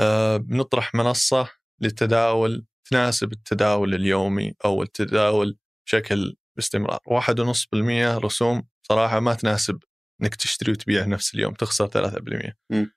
آه، بنطرح منصة للتداول تناسب التداول اليومي أو التداول بشكل باستمرار. واحد ونص بالمية رسوم صراحة ما تناسب إنك تشتري وتبيع نفس اليوم تخسر 3% مم.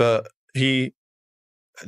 فهي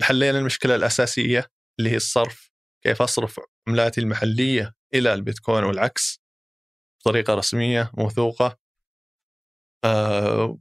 حلينا المشكلة الأساسية اللي هي الصرف كيف أصرف عملاتي المحلية إلى البيتكوين والعكس بطريقة رسمية موثوقة. آه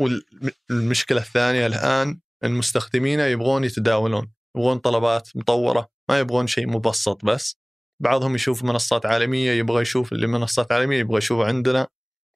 والمشكلة الثانية الآن المستخدمين يبغون يتداولون يبغون طلبات مطورة ما يبغون شيء مبسط بس. بعضهم يشوف منصات عالمية يبغى يشوف اللي منصات عالمية يبغى يشوف عندنا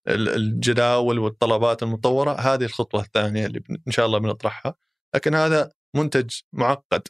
ال- الجداول والطلبات المطورة. هذه الخطوة الثانية اللي إن شاء الله بنطرحها. لكن هذا منتج معقد.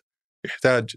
يحتاج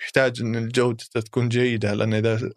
يحتاج إن الجودة تكون جيدة لأن إذا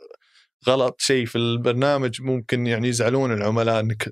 غلط شيء في البرنامج ممكن يعني يزعلون العملاء إنك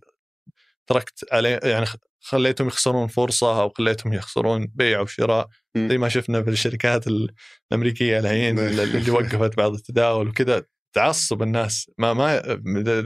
تركت عليه يعني خليتهم يخسرون فرصة أو خليتهم يخسرون بيع أو شراء مم. زي ما شفنا في الشركات ال- الأمريكية الحين نعم. اللي وقفت بعض التداول وكذا تعصب الناس ما ما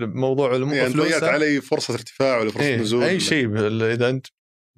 موضوع يعني ضيعت علي فرصة ارتفاع ولا فرصة إيه نزول أي شيء إذا أنت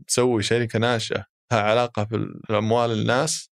تسوي شركة ناشئة لها علاقة بالاموال الناس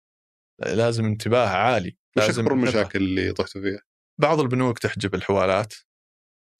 لازم انتباه عالي وش اكبر. المشاكل اللي طحتوا فيها؟ بعض البنوك تحجب الحوالات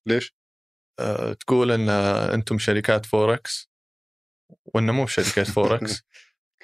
ليش؟ أه، تقول إن أنتم شركات فوركس وان مو شركات فوركس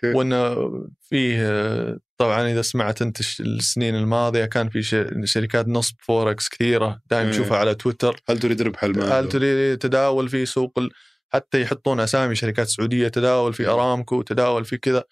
أوكي. وان فيه طبعا إذا سمعت أنت السنين الماضية كان في شركات نصب فوركس كثيرة دائما. تشوفها على تويتر هل تريد ربح المال؟ هل تريد تداول في سوق ال... حتى يحطون أسامي شركات سعودية تداول في أرامكو تداول في كذا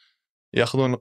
يأخذون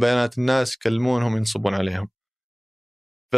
بيانات الناس يكلمونهم ينصبون عليهم ف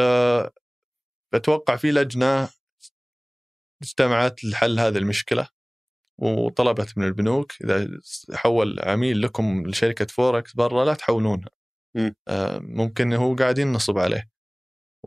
في لجنة اجتمعت لحل هذه المشكلة وطلبت من البنوك إذا حول عميل لكم لشركة فوركس برا لا تحولونها. آه، ممكن هو قاعدين نصب عليه.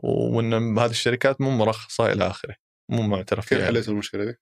وإن هذه الشركات مو مرخصة إلى آخره. مو معترف كيف حليتوا المشكلة دي؟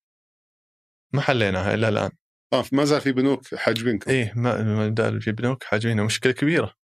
ما حليناها إلى الآن. آه ما زال في بنوك حاجبينكم. إيه ما دال في بنوك حاجبينها. مشكلة كبيرة.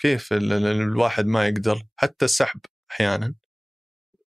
كيف ال- ال- الواحد ما يقدر؟ حتى السحب أحيانا.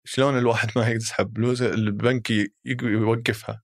شلون الواحد ما يقدر يسحب فلوس البنك يوقفها.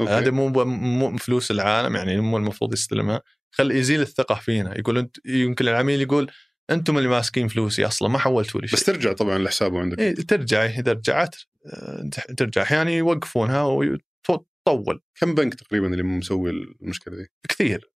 أوكي. هذا مو مو فلوس العالم يعني مو المفروض يستلمها. خل يزيل الثقة فينا. يقول انت يمكن العميل يقول أنتم اللي ماسكين فلوسي أصلا ما حولتوا لي شيء. بس ترجع طبعا لحسابه عندك. إيه ترجع إذا رجعت آه، ترجع. أحيانا يوقفونها وتطول كم بنك تقريبا اللي مسوي المشكلة دي؟ كثير.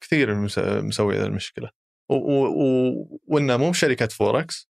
كثير مسوي هذه المشكلة. و- و- و- وإنها مو شركه فوركس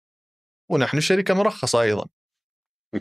ونحن شركة مرخصة أيضا.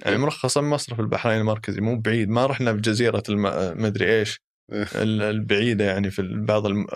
يعني مرخصه من مصرف البحرين المركزي مو بعيد ما رحنا بجزيرة الم... مدري إيش إيه. ال- البعيدة يعني في بعض الم...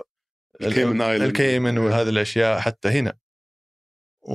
الكيمن. الكيمن وهذه الأشياء حتى هنا. و...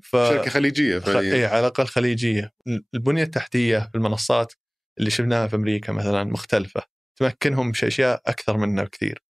ف... شركة خليجية خ... فعليا. إيه على الأقل خليجية. البنية التحتية في المنصات اللي شفناها في أمريكا مثلا مختلفة تمكنهم من أشياء أكثر منا بكثير.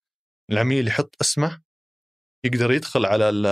العميل يحط اسمه يقدر يدخل على ال-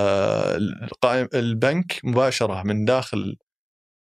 القائم البنك مباشرة من داخل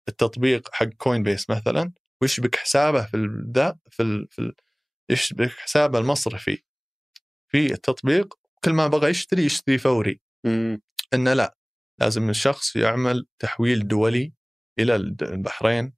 التطبيق حق Coinbase مثلا ويشبك حسابه في ذا في, ال... في ال... يشبك حسابه المصرفي في التطبيق كل ما بغى يشتري يشتري فوري مم. إنه لا لازم الشخص يعمل تحويل دولي إلى البحرين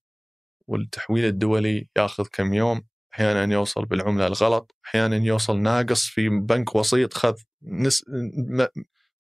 والتحويل الدولي ياخذ كم يوم أحيانا يوصل بالعملة الغلط أحيانا يوصل ناقص في بنك وسيط خذ نس...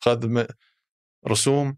خذ م... رسوم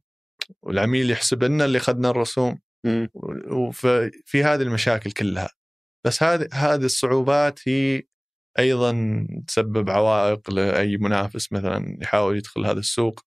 والعميل يحسب لنا اللي اخذنا الرسوم. وفي هذه المشاكل كلها. بس هذه هذه الصعوبات هي أيضا تسبب عوائق لأي منافس مثلا يحاول يدخل هذا السوق.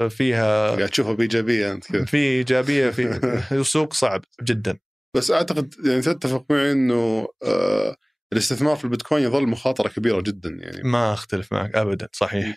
ففيها قاعد تشوفها بإيجابية أنت كذا. في إيجابية في سوق صعب جدا. بس أعتقد يعني تتفق معي إنه آه الاستثمار في البيتكوين يظل مخاطرة كبيرة جدا يعني. ما أختلف معك ابدا صحيح.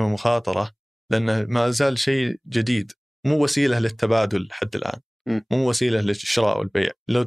هو مخاطرة لأنه ما زال شيء جديد. مو وسيلة للتبادل لحد الآن. مو وسيلة للشراء والبيع. لو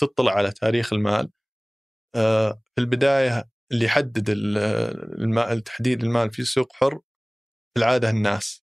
تطلع على تاريخ المال آه، في البداية اللي يحدد ال- المال تحديد المال في سوق حر في العادة الناس.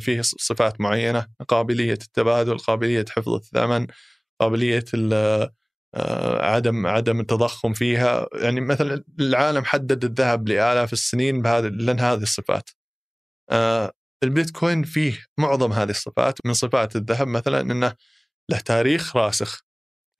فيه صفات معينة قابلية التبادل قابلية حفظ الثمن قابلية آه، عدم عدم التضخم فيها. يعني مثلا العالم حدد الذهب لآلاف السنين بهذه لأن هذه الصفات. آه، البيتكوين فيه معظم هذه الصفات من صفات الذهب مثلا إنه له تاريخ راسخ.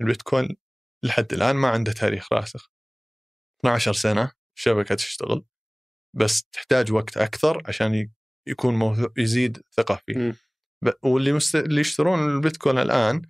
البيتكوين لحد الآن ما عنده تاريخ راسخ. 12 سنة الشبكة تشتغل بس تحتاج وقت أكثر عشان يكون موثوق يزيد ثقة فيه. م. واللي مست... اللي يشترون البيتكوين الآن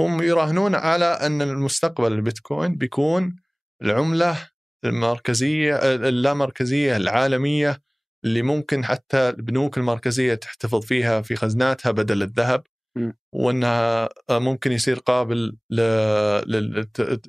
هم يراهنون على أن المستقبل البيتكوين بيكون العملة المركزية اللامركزية العالمية اللي ممكن حتى البنوك المركزية تحتفظ فيها في خزناتها بدل الذهب م. وأنها ممكن يصير قابل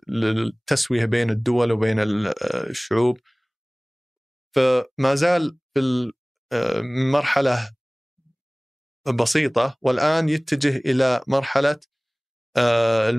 للتسوية بين الدول وبين الشعوب فما زال في مرحلة بسيطة والآن يتجه إلى مرحلة آه،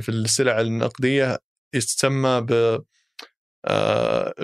في السلع النقدية يسمى ب آه،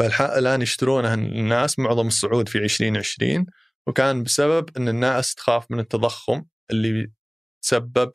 للثروه فالان يشترونها الناس معظم الصعود في 2020 وكان بسبب إن الناس تخاف من التضخم اللي تسبب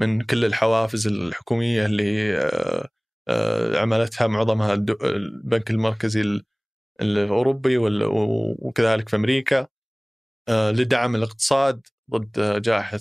من كل الحوافز الحكومية اللي آه، عملتها معظمها البنك المركزي الأوروبي وكذلك في أمريكا. لدعم الاقتصاد ضد جائحة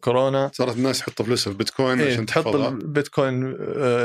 كورونا. صارت الناس تحط فلوسها في بيتكوين إيه عشان تحط البيتكوين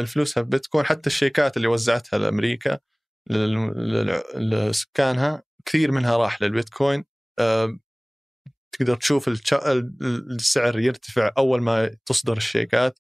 فلوسها في بيتكوين. حتى الشيكات اللي وزعتها لأمريكا لسكانها كثير منها راح للبيتكوين. تقدر تشوف السعر يرتفع أول ما تصدر الشيكات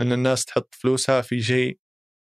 إن الناس تحط فلوسها في شيء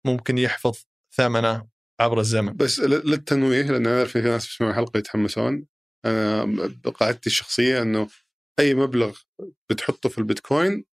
ممكن يحفظ ثمنه عبر الزمن. بس للتنويه لأن أعرف في ناس يسمعون الحلقة يتحمسون. أنا قاعدتي الشخصية إنه أي مبلغ بتحطه في البيتكوين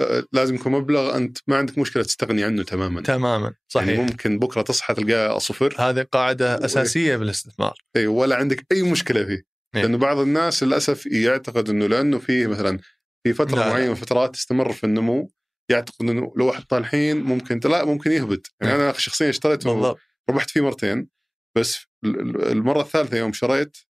آه، لازم يكون مبلغ أنت ما عندك مشكلة تستغني عنه تماما. تماما صحيح. يعني ممكن بكرة تصحى تلقاه صفر. هذه قاعدة أساسية بالاستثمار. اي ولا عندك أي مشكلة فيه. إيه؟ لأنه بعض الناس للأسف يعتقد إنه لأنه فيه مثلا في فترة لا معينة فترات تستمر في النمو يعتقد إنه لو حطها الحين ممكن لا ممكن يهبط. يعني أنا شخصيا اشتريته ربحت فيه مرتين بس المرة الثالثة يوم شريت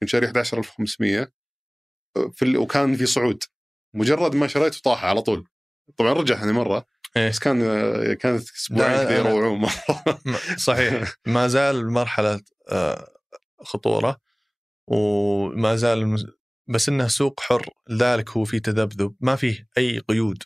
كنت شاري 11500 في وكان في صعود. مجرد ما شريته طاح على طول. طبعا رجع ثاني مرة إيه؟ بس كان كانت أسبوعين كذا يروعون مره صحيح. ما زال مرحله آه، خطورة وما زال بس إنه سوق حر. لذلك هو في تذبذب. ما فيه أي قيود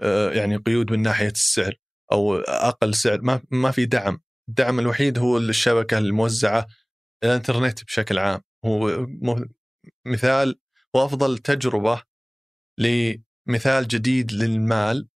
آه، يعني قيود من ناحية السعر أو أقل سعر. ما ما في دعم. الدعم الوحيد هو الشبكة الموزعة الإنترنت بشكل عام. هو مثال وأفضل تجربة لمثال جديد للمال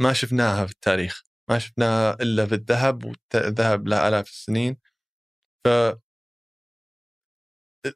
ما شفناها في التاريخ ما شفناها إلا في الذهب والذهب له الاف السنين. ف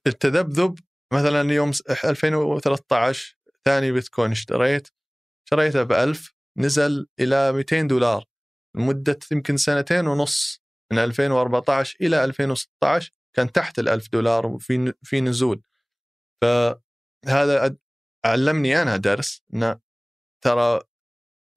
التذبذب مثلا يوم 2013 ثاني بيتكوين اشتريت شريته ب 1000 نزل إلى 200 دولار لمدة يمكن سنتين ونص من 2014 إلى 2016 كان تحت ال 1000 دولار وفي في نزول. فهذا علمني أنا درس انه ترى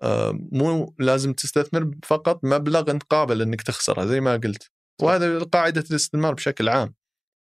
آه، مو لازم تستثمر فقط مبلغ أنت قابل إنك تخسره زي ما قلت. وهذا قاعدة الاستثمار بشكل عام.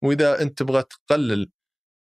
وإذا أنت تبغى تقلل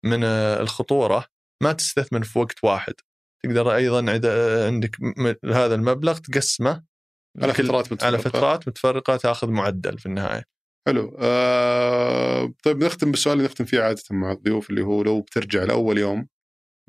من الخطورة ما تستثمر في وقت واحد. تقدر أيضا عندك هذا المبلغ تقسمه على فترات متفرقة. على فترات متفرقة تأخذ معدل في النهاية. حلو. آه طيب نختم بالسؤال اللي نختم فيه عادة مع الضيوف اللي هو لو بترجع لأول يوم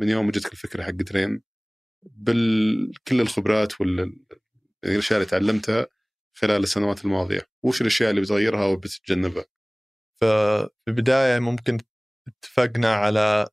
من يوم جتك الفكرة حق ترين بكل الخبرات وال الأشياء اللي تعلمتها خلال السنوات الماضية وش الأشياء اللي بتغيرها وبتتجنبها؟ ففي البداية ممكن اتفقنا على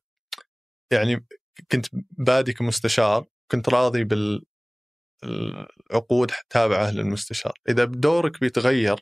يعني كنت بادي كمستشار كنت راضي بالعقود تابعة للمستشار. إذا دورك بيتغير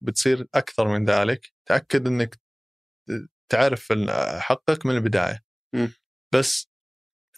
بتصير أكثر من ذلك تأكد إنك تعرف حقك من البداية م. بس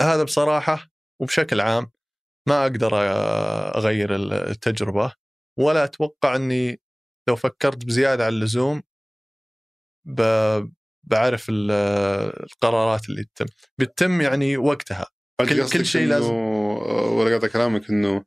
هذا بصراحة وبشكل عام ما أقدر أغير التجربة ولا أتوقع إني لو فكرت بزيادة عن اللزوم بعرف القرارات اللي تتم بتتم يعني وقتها كل, كل شيء لازم ولا قاطع كلامك إنه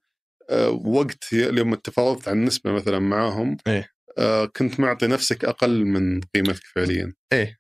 آه، وقت يوم تفاوضت عن نسبه مثلا معاهم إيه؟ آه، كنت معطي نفسك أقل من قيمتك فعليا. إيه.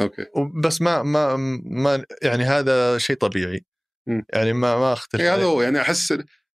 أوكي. بس ما ما ما يعني هذا شيء طبيعي. مم. يعني ما ما أختلف إيه هذا. هو يعني أحس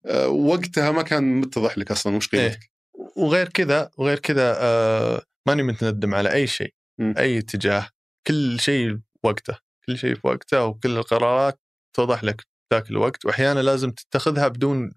آه، وقتها ما كان متضح لك أصلا وش قيمتك. وغير كذا وغير كذا آه ماني متندم على أي شيء مم. أي اتجاه. كل شيء وقته كل شيء في وقته وكل القرارات توضح لك ذاك الوقت. واحيانا لازم تتخذها بدون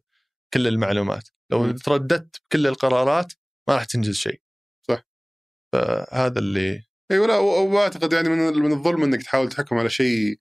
كل المعلومات. لو. ترددت بكل القرارات ما راح تنجز شيء صح. فهذا اللي اي ولا و- وأعتقد يعني من من الظلم إنك تحاول تحكم على شيء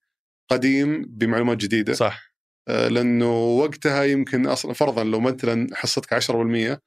قديم بمعلومات جديدة صح آه، لأنه وقتها يمكن أصلا فرضا لو مثلا حصتك 10%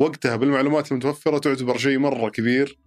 وقتها بالمعلومات المتوفرة تعتبر شيء مرة كبير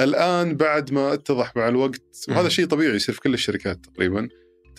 الآن بعد ما اتضح مع الوقت وهذا. شيء طبيعي يصير في كل الشركات تقريبا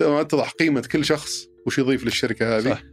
اتضح قيمة كل شخص وش يضيف للشركة هذه صح.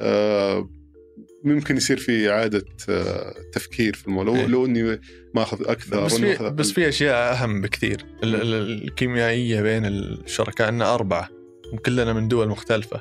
آه ممكن يصير في إعادة آه تفكير في الموضوع إيه. لو, إني ما اخذ أكثر بس في ماخذ. بس في أشياء أهم بكثير. ال- ال- الكيميائية بين الشركاء ان أربعة وكلنا من دول مختلفة.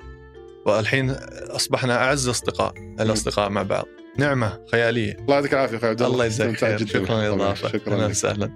والحين أصبحنا أعز أصدقاء الأصدقاء مع بعض. نعمة خيالية. الله يعطيك العافية أخوي عبد الله. الله يجزاك خير. جداً. شكرا. للإضافة. شكرا أهلا. وسهلا.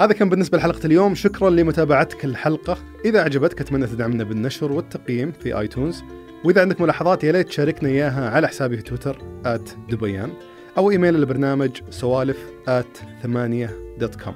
هذا كان بالنسبة لحلقة اليوم. شكرا لمتابعتك الحلقة. إذا عجبتك أتمنى تدعمنا بالنشر والتقييم في iTunes. وإذا عندك ملاحظات يا ليت تشاركنا إياها على حسابي في تويتر @دبيان أو إيميل البرنامج سوالف ثمانية dot com.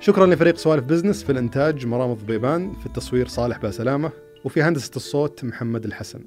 شكرا لفريق سوالف business في الإنتاج مرام الضبيبان في التصوير صالح باسلامة وفي هندسة الصوت محمد الحسن.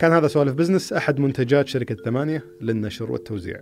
كان هذا سوالف business أحد منتجات شركة ثمانية للنشر والتوزيع.